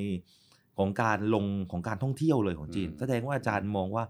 ของการลงของการท่องเที่ยวเลยของจีนอืมแสดงว่าอาจารย์มองว่า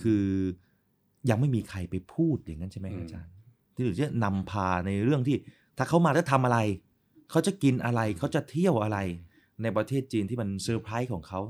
คือยังไม่มีใครไปพูดอย่างนั้นใช่ไหมอืมอาจารย์ ที่หรือจะนำพาในเรื่องที่ ถ้าเขามาแล้วทำอะไร เขาจะกินอะไรเขาจะเที่ยวอะไร ในประเทศจีนที่มันเซอร์ไพรส์ของเขา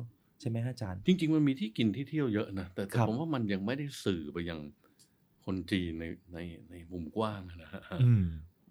ใช่ไหมฮะอาจารย์ จริง ๆ มันมีที่กินที่เที่ยวเยอะนะแต่แต่ครับผมว่ามันยังไม่ได้สื่อไปยังคนจีนในในในมุมกว้างนะฮะอื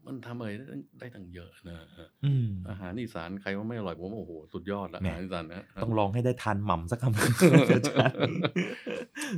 มมันทำอะไรได้ตั้งได้ตั้งเยอะนะฮะอืมอาหารอีสานใครว่าไม่อร่อยผมว่าโอ้โหสุดยอดละแหม่อาหารอีสานนะต้องลองให้ได้ทานหม่ำสักคำอาจารย์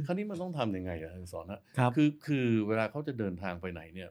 คราวนี้มันต้องทำยังไงอะสอนนะครับคือคือเวลาเขาจะเดินทางไปไหนเนี่ย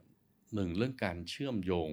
หนึ่งเรื่องการเชื่อมโยง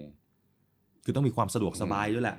คือต้องมีความสะดวกสบายด้วยแหละ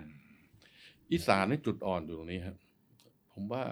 อีสานในจุดอ่อนอยู่ตรงนี้ครับผมว่า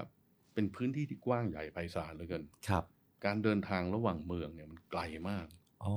เป็นพื้นที่ที่กว้างใหญ่ไพศาลเหลือเกินครับ การเดินทางระหว่างเมืองเนี่ยมันไกลมาก อ๋อ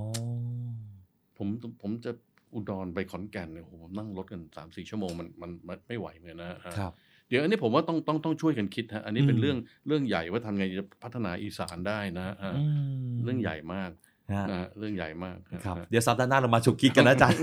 ผมผมจะ อุดรไปขอนแก่นเนี่ยโอ้โหผมนั่งรถกันสามสี่ชั่วโมงมันมันมันไม่ไหวเหมือนกันนะฮะครับเดี๋ยวอันนี้ผมว่าต้องต้องต้องช่วยกันคิดฮะอันนี้เป็อืนมเรื่องเรื่องใหญ่ว่าทำไงจะพัฒนาอีสานได้นะฮะอืมเรื่องใหญ่มากฮะนะฮะเรื่องใหญ่มากครับฮะเดี๋ยวสัปดาห์หน้าเรามาฉุกคิดกันนะอาจารย์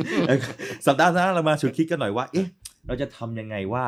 สัปดาห์หน้าเรามาฉุกคิดกันหน่อยว่า เอ๊ะ เราจะทำยังไงว่า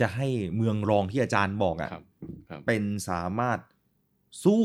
จะให้เมืองรองที่อาจารย์บอกอะครับครับเป็นสามารถสู้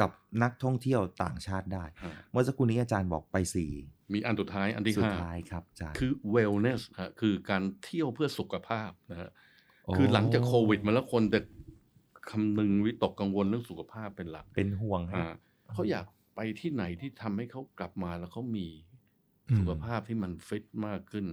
กับนักท่องเที่ยวต่างชาติได้ฮะเมื่อสักครู่นี้อาจารย์บอกไปสี่ มีอันสุดท้ายอันที่สุดห้าท้ายครับอาจารย์คือ wellness ฮะคือการเที่ยวเพื่อสุขภาพนะฮะโอ้คือหลังจากโควิดมาแล้วคนแต่คำนึงวิตกกังวลเรื่องสุขภาพเป็นหลัก เป็นห่วงฮะอ่าเขาอยากไปที่ไหนที่ทำให้เขากลับมาแล้วเขามีอืมสุขภาพที่มันฟิตมากขึ้น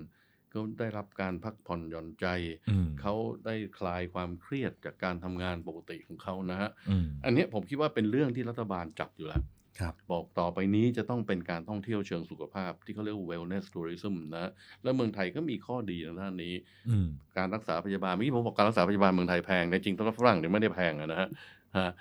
เขาได้รับการพักผ่อนหย่อนใจอืมเขาได้คลายความเครียดจากการทำงานปกติของเขานะฮะอืมอันเนี้ยผมคิดว่าเป็นเรื่องที่รัฐบาลจับอยู่แล้ว ครับบอกต่อไปนี้จะต้องเป็นการท่องเที่ยวเชิงสุขภาพ ที่เขาเรียกว่า wellness tourism นะแล้วเมืองไทยก็มีข้อดีในด้านนี้อืมการรักษาพยาบาลเมื่อกี้ผมบอกการรักษาพยาบาลเมืองไทยแพงแต่จริงๆต้องฝรั่งเนี่ยไม่ได้แพงอะนะฮะฮะ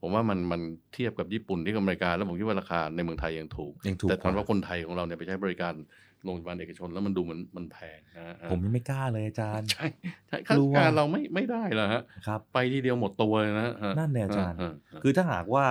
ผมว่ามันมันเทียบกับญี่ปุ่นที่อเมริกาแล้วผมคิดว่าราคาในเมืองไทยยังถูกยังถูกแต่กตอนว่าว่าคนไทยของเราเนี่ยไปใช้บริการ โรงพยาบาลเอกชนแล้วมันดูเหมือนมันแพงนะฮะผมยังไม่กล้าเลยอาจารย์ใช่ใช่ค่ากลัวการเราไม่ไม่ได้เหรอฮะครับ ไปทีเดียวหมดตัวเลยนะฮะนั่นเนี่ยอาจารย์ฮะฮะคือถ้าหากว่า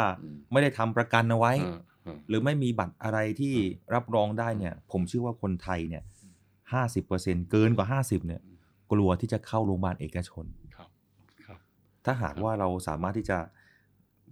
ไม่ได้ทำประกันเอาไว้ฮะฮะหรือไม่มีบัตรอะไรที่รับรองได้เนี่ย ผมเชื่อว่าคนไทยเนี่ยห้าสิบเปอร์เซ็นเกินกว่าห้าสิบเนี่ย กลัวที่จะเข้าโรงพยาบาลเอกชนครับครับถ้าหากว่าเราสามารถที่จะ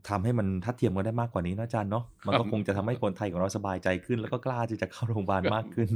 ทำให้มันทัดเทียมกันได้มากกว่านี้นะอาจารย์เนาะมันก็คงจะทำให้คนไทยของเราสบายใจขึ้น แล้วก็กล้าที่จะเข้าโรงพยาบาลมากขึ้น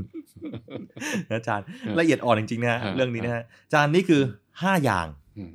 นะอาจารย์ละเอียดอ่อนจริงๆนะฮะฮะเรื่องนี้นะฮะอาจารย์นี่คือห้าอย่างอืม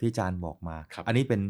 ที่อาจารย์บอกมาครับอันนี้เป็น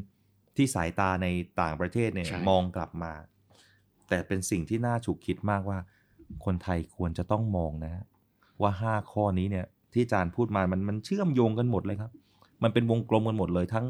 ที่สายตาในต่างประเทศเนี่ยใช่มองกลับมา แต่เป็นสิ่งที่น่าฉุกคิดมากว่า คนไทยควรจะต้องมองนะฮะว่าห้าข้อนี้เนี่ย ที่อาจารย์พูดมามันมันเชื่อมโยงกันหมดเลยครับ มันเป็นวงกลมกันหมดเลยทั้ง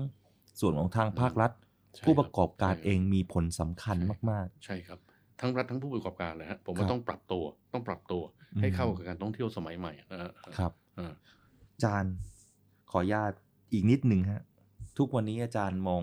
ส่วนของทางภาครัฐใช่ ผู้ประกอบการใช่เองมีผลสำคัญมากใช่ครับ ทั้งรัฐทั้งผู้ประกอบการเลยฮะผมคว่ารับต้องปรับตัวต้องปรับตัวอืมให้เข้ากับการท่องเที่ยวสมัยใหม่นะฮะๆครับอ่าอาจารย์ขออนุญาตอีกนิดหนึ่งฮะทุกวันนี้อาจารย์มอง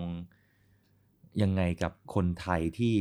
ยังไงกับคนไทยที่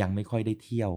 ยังไม่ค่อยได้เที่ยว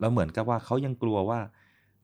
แล้วเหมือนกับว่าเขายังกลัวว่า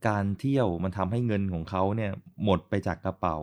การเที่ยวมันทำให้เงินของเขาเนี่ย หมดไปจากกระเป๋า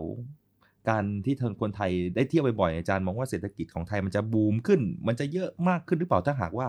การที่คนไทยได้เที่ยวบ่อยๆอาจารย์มองว่าเศรษฐกิจของไทยมันจะบูมขึ้น มันจะเยอะมากขึ้นหรือเปล่าถ้าหากว่า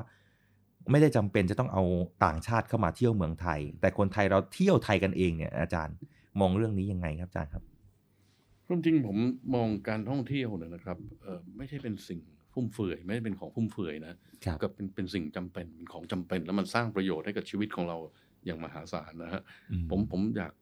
ไม่ได้จำเป็นจะต้องเอาต่างชาติเข้ามาเที่ยวเมืองไทย แต่คนไทยเราเที่ยวไทยกันเองเนี่ยอาจารย์มองเรื่องนี้ยังไงครับอาจารย์ครับความจริงผมมองการท่องเที่ยวเนี่ยนะครับเออไม่ใช่เป็นสิ่งฟุ่มเฟือยไม่ได้เป็นของฟุ่มเฟือยนะครับกับเป็นเป็นสิ่งจำเป็นเป็นของจำเป็น แล้วมันสร้างประโยชน์ให้กับชีวิตของเราอย่างมหาศาลนะฮะอืมผมผมอยาก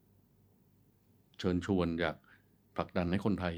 เชิญชวนอยาก ผลักดันให้คนไทย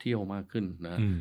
เที่ยวมากขึ้นนะอืม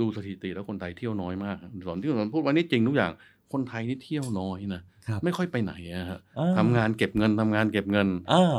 ดูสถิติแล้วคนไทยเที่ยวน้อยมากสอนที่สอนพูดว่านี่จริงทุกอย่างคนไทยนี่เที่ยวน้อยนะครับไม่ค่อยไปไหนอะฮะอ่าทำงานเก็บเงินทำงานเก็บเงินอ่า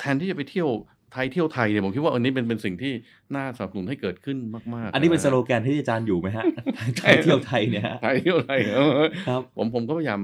แทนที่จะไปเที่ยวไทยเที่ยวไทยเนี่ยผมคิดว่าอันนี้เป็นเป็นสิ่งที่น่าสนับสนุนให้เกิดขึ้นมากๆ อันนี้เป็นสะฮะโลแกนที่อาจารย์อยู่ไหมฮะไทยเที่ยวไทยเนี่ยฮะไทยเที่ยวไทยเออครับผมผมก็พยายาม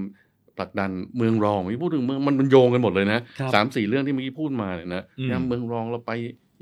ผลักดันเมืองรองที่พูดถึงเมืองมันมันโยงกันหมดเลยนะครับสามสี่เรื่องที่เมื่อกี้พูดมาเนี่ยนะอืมยามเมืองรองเราไป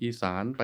อีสานไป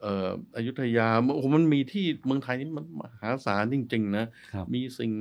เอ่ออยุธยาโอ้โหมันมีที่เมืองไทยนี่มันมหาศาลจริง ๆ นะครับมีสิ่ง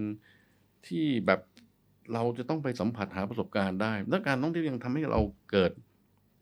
ที่แบบเราจะต้องไปสัมผัสหาประสบการณ์ได้ และการท่องเที่ยวยังทำให้เราเกิด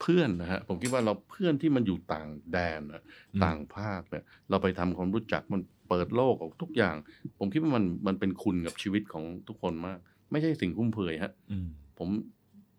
เพื่อนนะฮะผมคิดว่าเราเพื่อนที่มันอยู่ต่างแดนนะอืมต่างภาคเนี่ยเราไปทำความรู้จักมันเปิดโลกออกทุกอย่าง ผมคิดว่ามันมันเป็นคุณกับชีวิตของทุกคนมาก ไม่ใช่สิ่งคุ้มเฟือยฮะอืมผม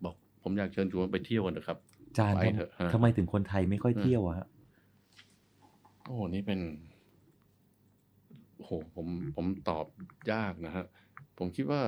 บอกผมอยากเชิญชวนไปเที่ยวกันนะครับอา จารย์ไปครับเถอะฮะทำไมถึงคนไทยไม่ค่อยเที่ยวอะฮะโอ้โหนี่เป็นโอ้โหผมผมตอบยากนะฮะ ผมคิดว่า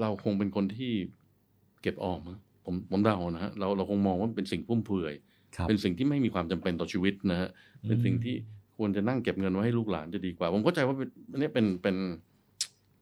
เราคงเป็นคนที่เก็บออมมั้งผมผมเดานะฮะเราเราคงมองว่ามันเป็นสิ่งฟุ่มเฟือยครับเป็นสิ่งที่ไม่มีความจำเป็นต่อชีวิตนะฮะเป็นสิ่งที่ควรจะนั่งเก็บเงินไว้ให้ลูกหลานจะดีกว่า ผมเข้าใจว่าเป็นอันนี้เป็นเป็น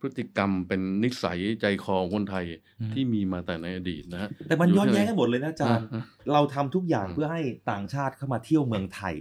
พฤติกรรมเป็นนิสัยใจคอของคนไทยอืมที่มีมาแต่ในอดีตนะฮะแต่มันย้อนที่แย้งกันหมดเลยนะอาจารย์อ่าเราทำทุกอย่างเพื่อให้ต่างชาติเข้ามาเที่ยวเมืองไทย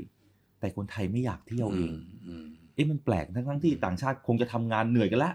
แต่คนไทยไม่อยากเที่ยวเองอืมเอ๊ะมันแปลกทั้งทั้งๆที่ต่างชาติคงจะทำงานเหนื่อยกันละ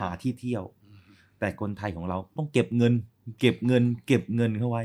หาที่เที่ยว แต่คนไทยของเราต้องเก็บเงิน เก็บเงิน เก็บเงินเข้าไว้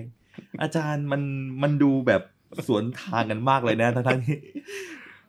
อาจารย์มันมันดูแบบสวนทางกันมากเลยนะทั้งทั้งๆที่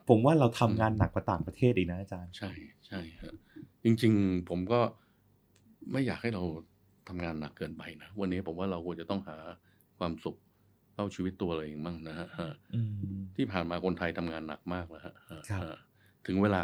ผมว่าเราทำงานหนักกว่าต่างประเทศอีกนะอาจารย์ ใช่ใช่ฮะ จริง ๆ ผมก็ไม่อยากให้เราทำงานหนักเกินไปนะวันนี้ผมว่าเราควรจะต้องหาความสุขเข้าชีวิตตัวเราเองมั่งนะฮะฮะอืมที่ผ่านมาคนไทยทำงานหนักมากแล้วฮะฮะครับฮะถึงเวลา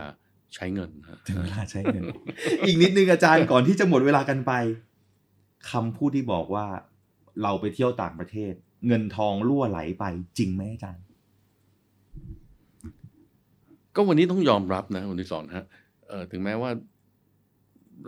ใช้เงินฮะถึงเวลาใช้เงิน อีกนิดนึงอาจารย์ก่อนที่จะหมดเวลากันไปคำพูดที่บอกว่าเราไปเที่ยวต่างประเทศ เงินทองรั่วไหลไปจริงไหมอาจารย์ ก็วันนี้ต้องยอมรับนะคุณที่สอนฮะเอ่อถึงแม้ว่า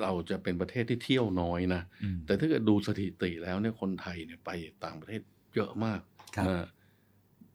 เราจะเป็นประเทศที่เที่ยวน้อยนะอืมแต่ถ้าเกิดดูสถิติแล้วเนี่ยคนไทยเนี่ยไปต่างประเทศเยอะมากครับนะ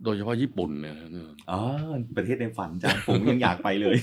โดยเฉพาะญี่ปุ่นเนี่ยอ๋อประเทศในฝันอาจารย์ผมยังอยากไปเลย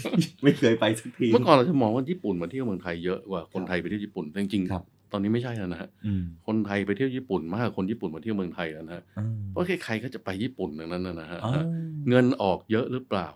ไม่เคยไปสักที เมื่อก่อนเราจะมองว่าญี่ปุ่นมาเที่ยวเมืองไทยเยอะกว่าคนไทยไปเที่ยวญี่ปุ่นแต่จริงครับๆตอนนี้ไม่ใช่แล้วนะฮะอืมคนไทยไปเที่ยวญี่ปุ่นมากกว่าคนญี่ปุ่นมาเที่ยวเมืองไทยแล้วนะฮะอืมเพราะใครๆก็จะไปญี่ปุ่นอย่างนั้นนะนะฮะอ๋อเงินออกเยอะหรือเปล่า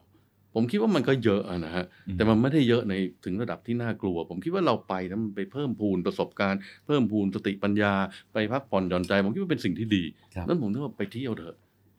ผมคิดว่ามันก็เยอะอะนะฮะอืมแต่มันไม่ได้เยอะในถึงระดับที่น่ากลัว ผมคิดว่าเราไปแล้วมันไปเพิ่มพูนประสบการณ์เพิ่มพูนสติปัญญา ไปพักผ่อนหย่อนใจ ผมคิดว่าเป็นสิ่งที่ดีครับนั้นผมคิดว่าไปเที่ยวเถอะ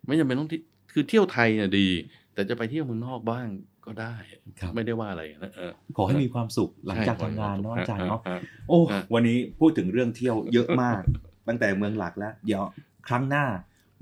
ไม่จำเป็นต้องที่คือเที่ยวไทยเนี่ยดี แต่จะไปเที่ยวเมืองนอกบ้างก็ได้ครับไม่ได้ว่าอะไรนะเออขอให้มีความสุขหลังจากใช่ทำงานเนาะขอให้มีความสุขอาจารย์เนาะฮะฮะโอ้ฮะวันนี้พูดถึงเรื่องเที่ยวเยอะมาก ตั้งแต่เมืองหลักแล้ว เดี๋ยวครั้งหน้า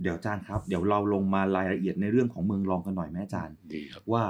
เดี๋ยวอาจารย์ครับ เดี๋ยวเราลงมารายละเอียดในเรื่องของเมืองรองกันหน่อยแม่อาจารย์ดีครับว่า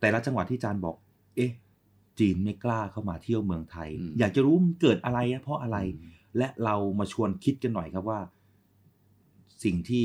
แต่ละจังหวัดที่อาจารย์บอก เอ๊ะ จีนไม่กล้าเข้ามาเที่ยวเมืองไทยอืมอยากจะรู้มันเกิดอะไรอะเพราะอะไร และเรามาชวนคิดกันหน่อยครับว่า สิ่งที่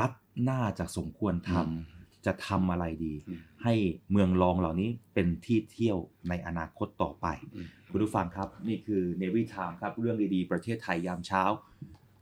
รัฐน่าจะสมควรทำจะทำอะไรดีอืมให้เมืองรองเหล่านี้เป็นที่เที่ยวในอนาคตต่อไปอืมคุณผู้ฟังครับ นี่คือเนวิทามครับ เรื่องดีๆ ประเทศไทยยามเช้า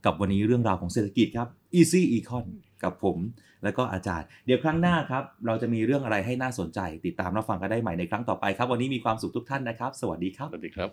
กับวันนี้เรื่องราวของเศรษฐกิจครับ Easy Econ กับผม แล้วก็อาจารย์ เดี๋ยวครั้งหน้าครับ เราจะมีเรื่องอะไรให้น่าสนใจ ติดตามรับฟังกันได้ใหม่ในครั้งต่อไปครับ วันนี้มีความสุขทุกท่านนะครับ สวัสดีครับ สวัสดีครับ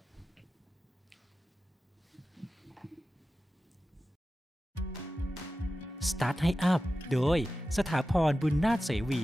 Start ให้อัพโดยสถาพรบุญนาถเสวี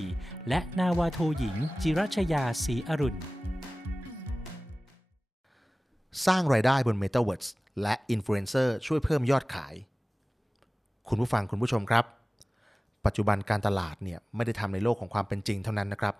และนาวาโทหญิง จิรัชยาศรีอรุณ สร้างรายได้บน Metaverse และอินฟลูเอนเซอร์ช่วยเพิ่มยอดขาย คุณผู้ฟังคุณผู้ชมครับ ปัจจุบันการตลาดเนี่ยไม่ได้ทำในโลกของความเป็นจริงเท่านั้นนะครับ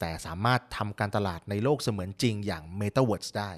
แต่สามารถทำการตลาดในโลกเสมือนจริงอย่าง Metaverse ได้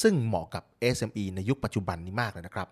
ซึ่งเหมาะกับ SME ในยุคปัจจุบันนี้มากเลยนะครับ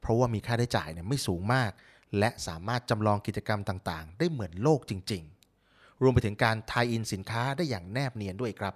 เพราะว่ามีค่าใช้จ่ายเนี่ยไม่สูงมาก และสามารถจำลองกิจกรรมต่างๆ ได้เหมือนโลกจริง ๆ รวมไปถึงการ tie-in สินค้าได้อย่างแนบเนียนด้วยครับ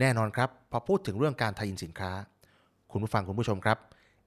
แน่นอนครับพอพูดถึงเรื่องการ tie-in สินค้า คุณผู้ฟังคุณผู้ชมครับ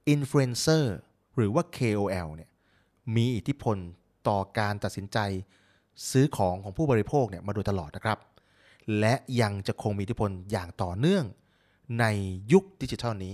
อินฟลูเอนเซอร์หรือว่า KOL เนี่ยมีอิทธิพลต่อการตัดสินใจซื้อของของผู้บริโภคเนี่ยมาโดยตลอดนะครับ และยังจะคงมีอิทธิพลอย่างต่อเนื่องในยุคดิจิทัลนี้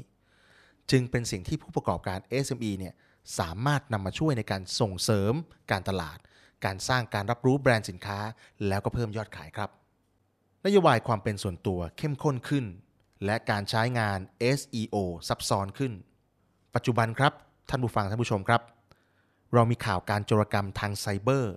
จึงเป็นสิ่งที่ผู้ประกอบการ SME เนี่ยสามารถนำมาช่วยในการส่งเสริมการตลาด การสร้างการรับรู้แบรนด์สินค้า แล้วก็เพิ่มยอดขายครับ นโยบายความเป็นส่วนตัวเข้มข้นขึ้น และการใช้งาน SEO ซับซ้อนขึ้น ปัจจุบันครับ ท่านผู้ฟังท่านผู้ชมครับ เรามีข่าวการโจรกรรมทางไซเบอร์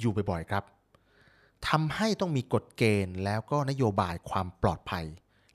อยู่บ่อยๆครับทำให้ต้องมีกฎเกณฑ์แล้วก็นโยบายความปลอดภัย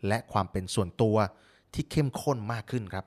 และความเป็นส่วนตัวที่เข้มข้นมากขึ้นครับ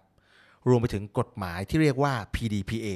รวมไปถึงกฎหมายที่เรียกว่า PDPA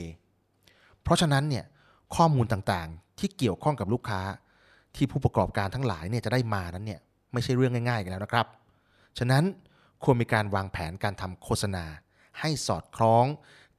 เพราะฉะนั้นเนี่ยข้อมูลต่างๆ ที่เกี่ยวข้องกับลูกค้า ที่ผู้ประกอบการทั้งหลายเนี่ยจะได้มานั้นเนี่ยไม่ใช่เรื่องง่ายๆกันแล้วนะครับ ฉะนั้นควรมีการวางแผนการทำโฆษณา ให้สอดคล้อง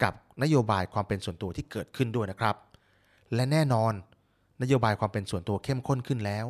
กับนโยบายความเป็นส่วนตัวที่เกิดขึ้นด้วยนะครับ และแน่นอน นโยบายความเป็นส่วนตัวเข้มข้นขึ้นแล้ว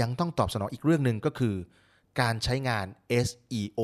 ยังต้องตอบสนองอีกเรื่องหนึ่งก็คือ การใช้งาน SEO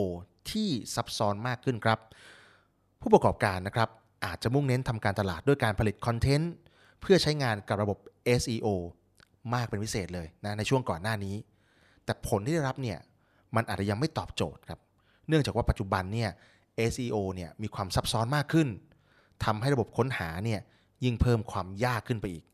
ที่ซับซ้อนมากขึ้นครับ ผู้ประกอบการนะครับอาจจะมุ่งเน้นทำการตลาดด้วยการผลิตคอนเทนต์เพื่อใช้งานกับระบบ SEO มากเป็นพิเศษเลยนะในช่วงก่อนหน้านี้ แต่ผลที่ได้รับเนี่ย มันอาจจะยังไม่ตอบโจทย์ครับ เนื่องจากว่าปัจจุบันเนี่ย SEO เนี่ยมีความซับซ้อนมากขึ้นทำให้ระบบค้นหาเนี่ยยิ่งเพิ่มความยากขึ้นไปอีก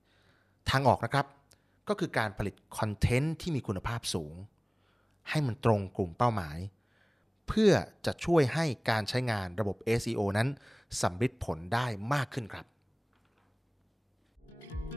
ทางออกนะครับ ก็คือการผลิตคอนเทนต์ที่มีคุณภาพสูง ให้มันตรงกลุ่มเป้าหมาย เพื่อจะช่วยให้การใช้งานระบบ SEO นั้นสำเร็จผลได้มากขึ้นครับ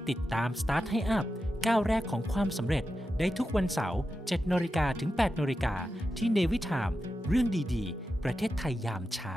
ติดตาม Start ให้อัพก้าวแรกของความสำเร็จ ได้ทุกวันเสาร์7นาฬิกาถึง8นาฬิกาที่เนวิทาม เรื่องดีๆ ประเทศไทยยามเช้า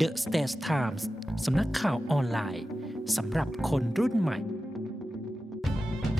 The States Times สำนักข่าวออนไลน์สำหรับคนรุ่นใหม่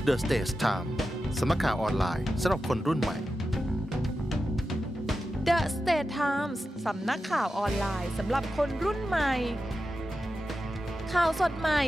The Stage Time สำนักข่าวออนไลน์สำหรับคนรุ่นใหม่ The State Times สำนักข่าวออนไลน์สำหรับคนรุ่นใหม่ ข่าวสดใหม่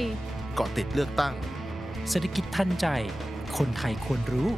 เกาะติดเลือกตั้ง เศรษฐกิจทันใจ คนไทยควรรู้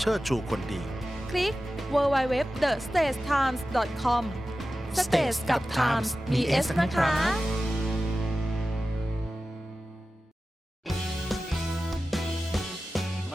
เชิดชูคนดี คลิก www.thestagetimes.com Stage กับ Times มี S นะคะ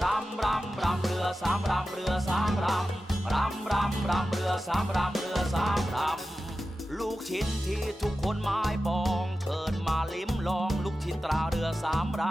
รำรำรำเรือสามรำเรือสามรำรำรำรำเรือสามรำเรือสามรำลูกชิ้นที่ทุกคนหมาย สามร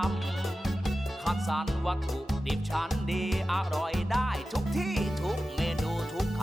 ำคัดสรรวัตถุดิบชั้นดีอร่อยได้ทุกที่ทุกเมนูทุกค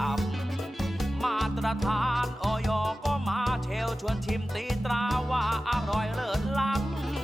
ำ มาตรฐานออยก็มาเชลชวนชิมตีตราว่าอร่อยเลิศล้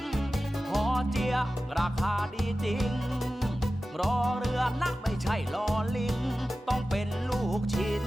ำพอเจียราคาดีจริง รอเรือนะไม่ใช่ลอลิง ต้องเป็นลูกชิ้น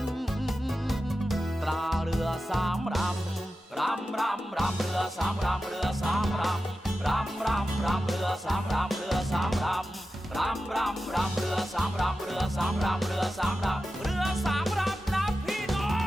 ตราเรือสามรำรำรำรำเรือสามรำเรือสามรำ รำรำรำเรือสามรำเรือสามรำรำรำรำเรือสามรำเรือสามรำเรือสามรำเรือสามรำนะพี่น้อง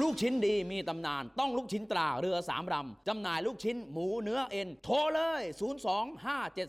ลูกชิ้นดีมีตำนานต้องลูกชิ้นตราเรือสามรำจำหน่ายลูกชิ้นหมูเนื้อเอ็น โทรเลย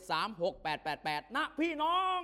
025736888 นะพี่น้อง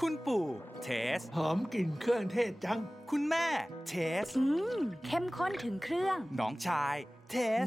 คุณปู่เทส หอมกลิ่นเครื่องเทศจัง คุณแม่เทส อืม เข้มข้นถึงเครื่อง น้องชาย เทส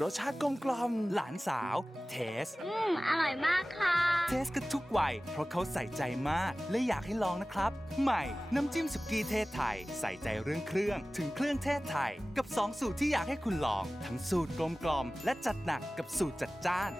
รสชาติกลมกลอมหลานสาวเทส อืม อร่อยมากค่ะ เทสกันทุกวัยเพราะเขาใส่ใจมาก และอยากให้ลองนะครับ ใหม่ น้ำจิ้มสุกี้เทศไทย ใส่ใจเรื่องเครื่อง ถึงเครื่องเทศไทย กับ 2 สูตรที่อยากให้คุณลอง ทั้งสูตรกลมกลอมและจัดหนักกับสูตรจัดจ้าน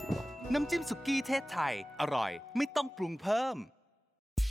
น้ำจิ้มสุกี้เทศไทย อร่อย ไม่ต้องปรุงเพิ่ม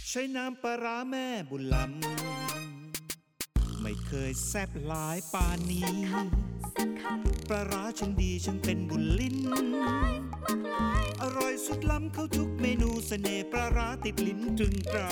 ใช้น้ำปลาร้าแม่บุญลำไม่เคยแซบหลายปานนี้ ปลาร้าฉันดีฉันเป็นบุญลิ้นอร่อยสุดล้ำเข้าทุกเมนูเสน่ห์ปลาร้าติดลิ้นตรึงตรา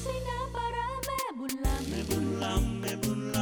ใช้น้ำปลาร้าแม่บุญลำแม่บุญลำแม่บุญล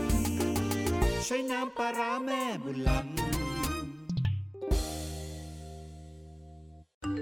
ำใช้น้ำปลาร้าแม่บุญลำ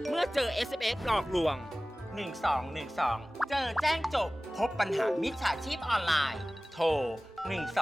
เมื่อเจอ SMS หลอกลวง 1212 เจอแจ้งจบพบปัญหามิจฉาชีพออนไลน์ โทร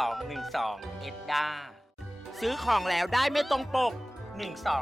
1212 เอ็ดด้า ซื้อของแล้วได้ไม่ตรงปก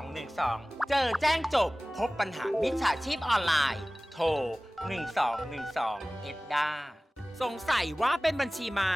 1212 เจอแจ้งจบ พบปัญหามิจฉาชีพออนไลน์ โทร 1212 เอ็ดด้า สงสัยว่าเป็นบัญชีม้า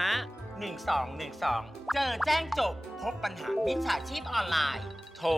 1212 เจอแจ้งจบ พบปัญหามิจฉาชีพออนไลน์ โทร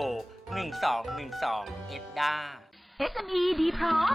1212 เอ็ดด้า SME ดีพร้อม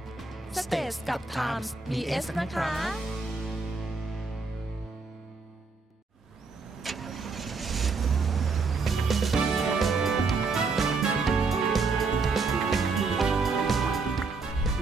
ค สเตสกับ Times อสนะคะ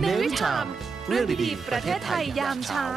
Daily Time เรื่องดีๆ ประเทศไทยยามเช้า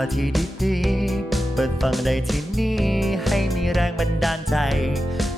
าวที่ดีๆ เปิดฟังได้ที่นี่ ให้มีแรงบันดาลใจ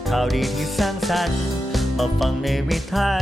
ข่าวดีที่สร้างสรรค์ มาฟังในวิถี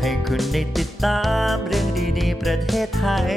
ให้คุณได้ติดตามเรื่องดีๆ ประเทศไทย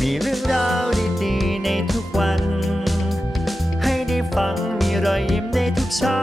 มีเรื่องราวดีๆ ในทุกวัน ให้ได้ฟังมีรอยยิ้มในทุกเช้า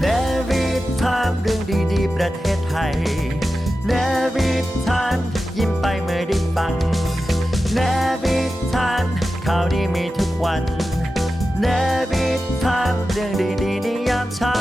แนวิถามเรื่องดีๆ ประเทศไทยแนวิถามยิ้มไปเมื่อได้ฟัง เนบิทันข่าวดีมีทุกวันเนบิทันเรื่องดีดีในยามเช้า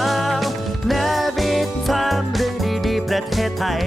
เนบิทันเรื่องดีดีประเทศไทย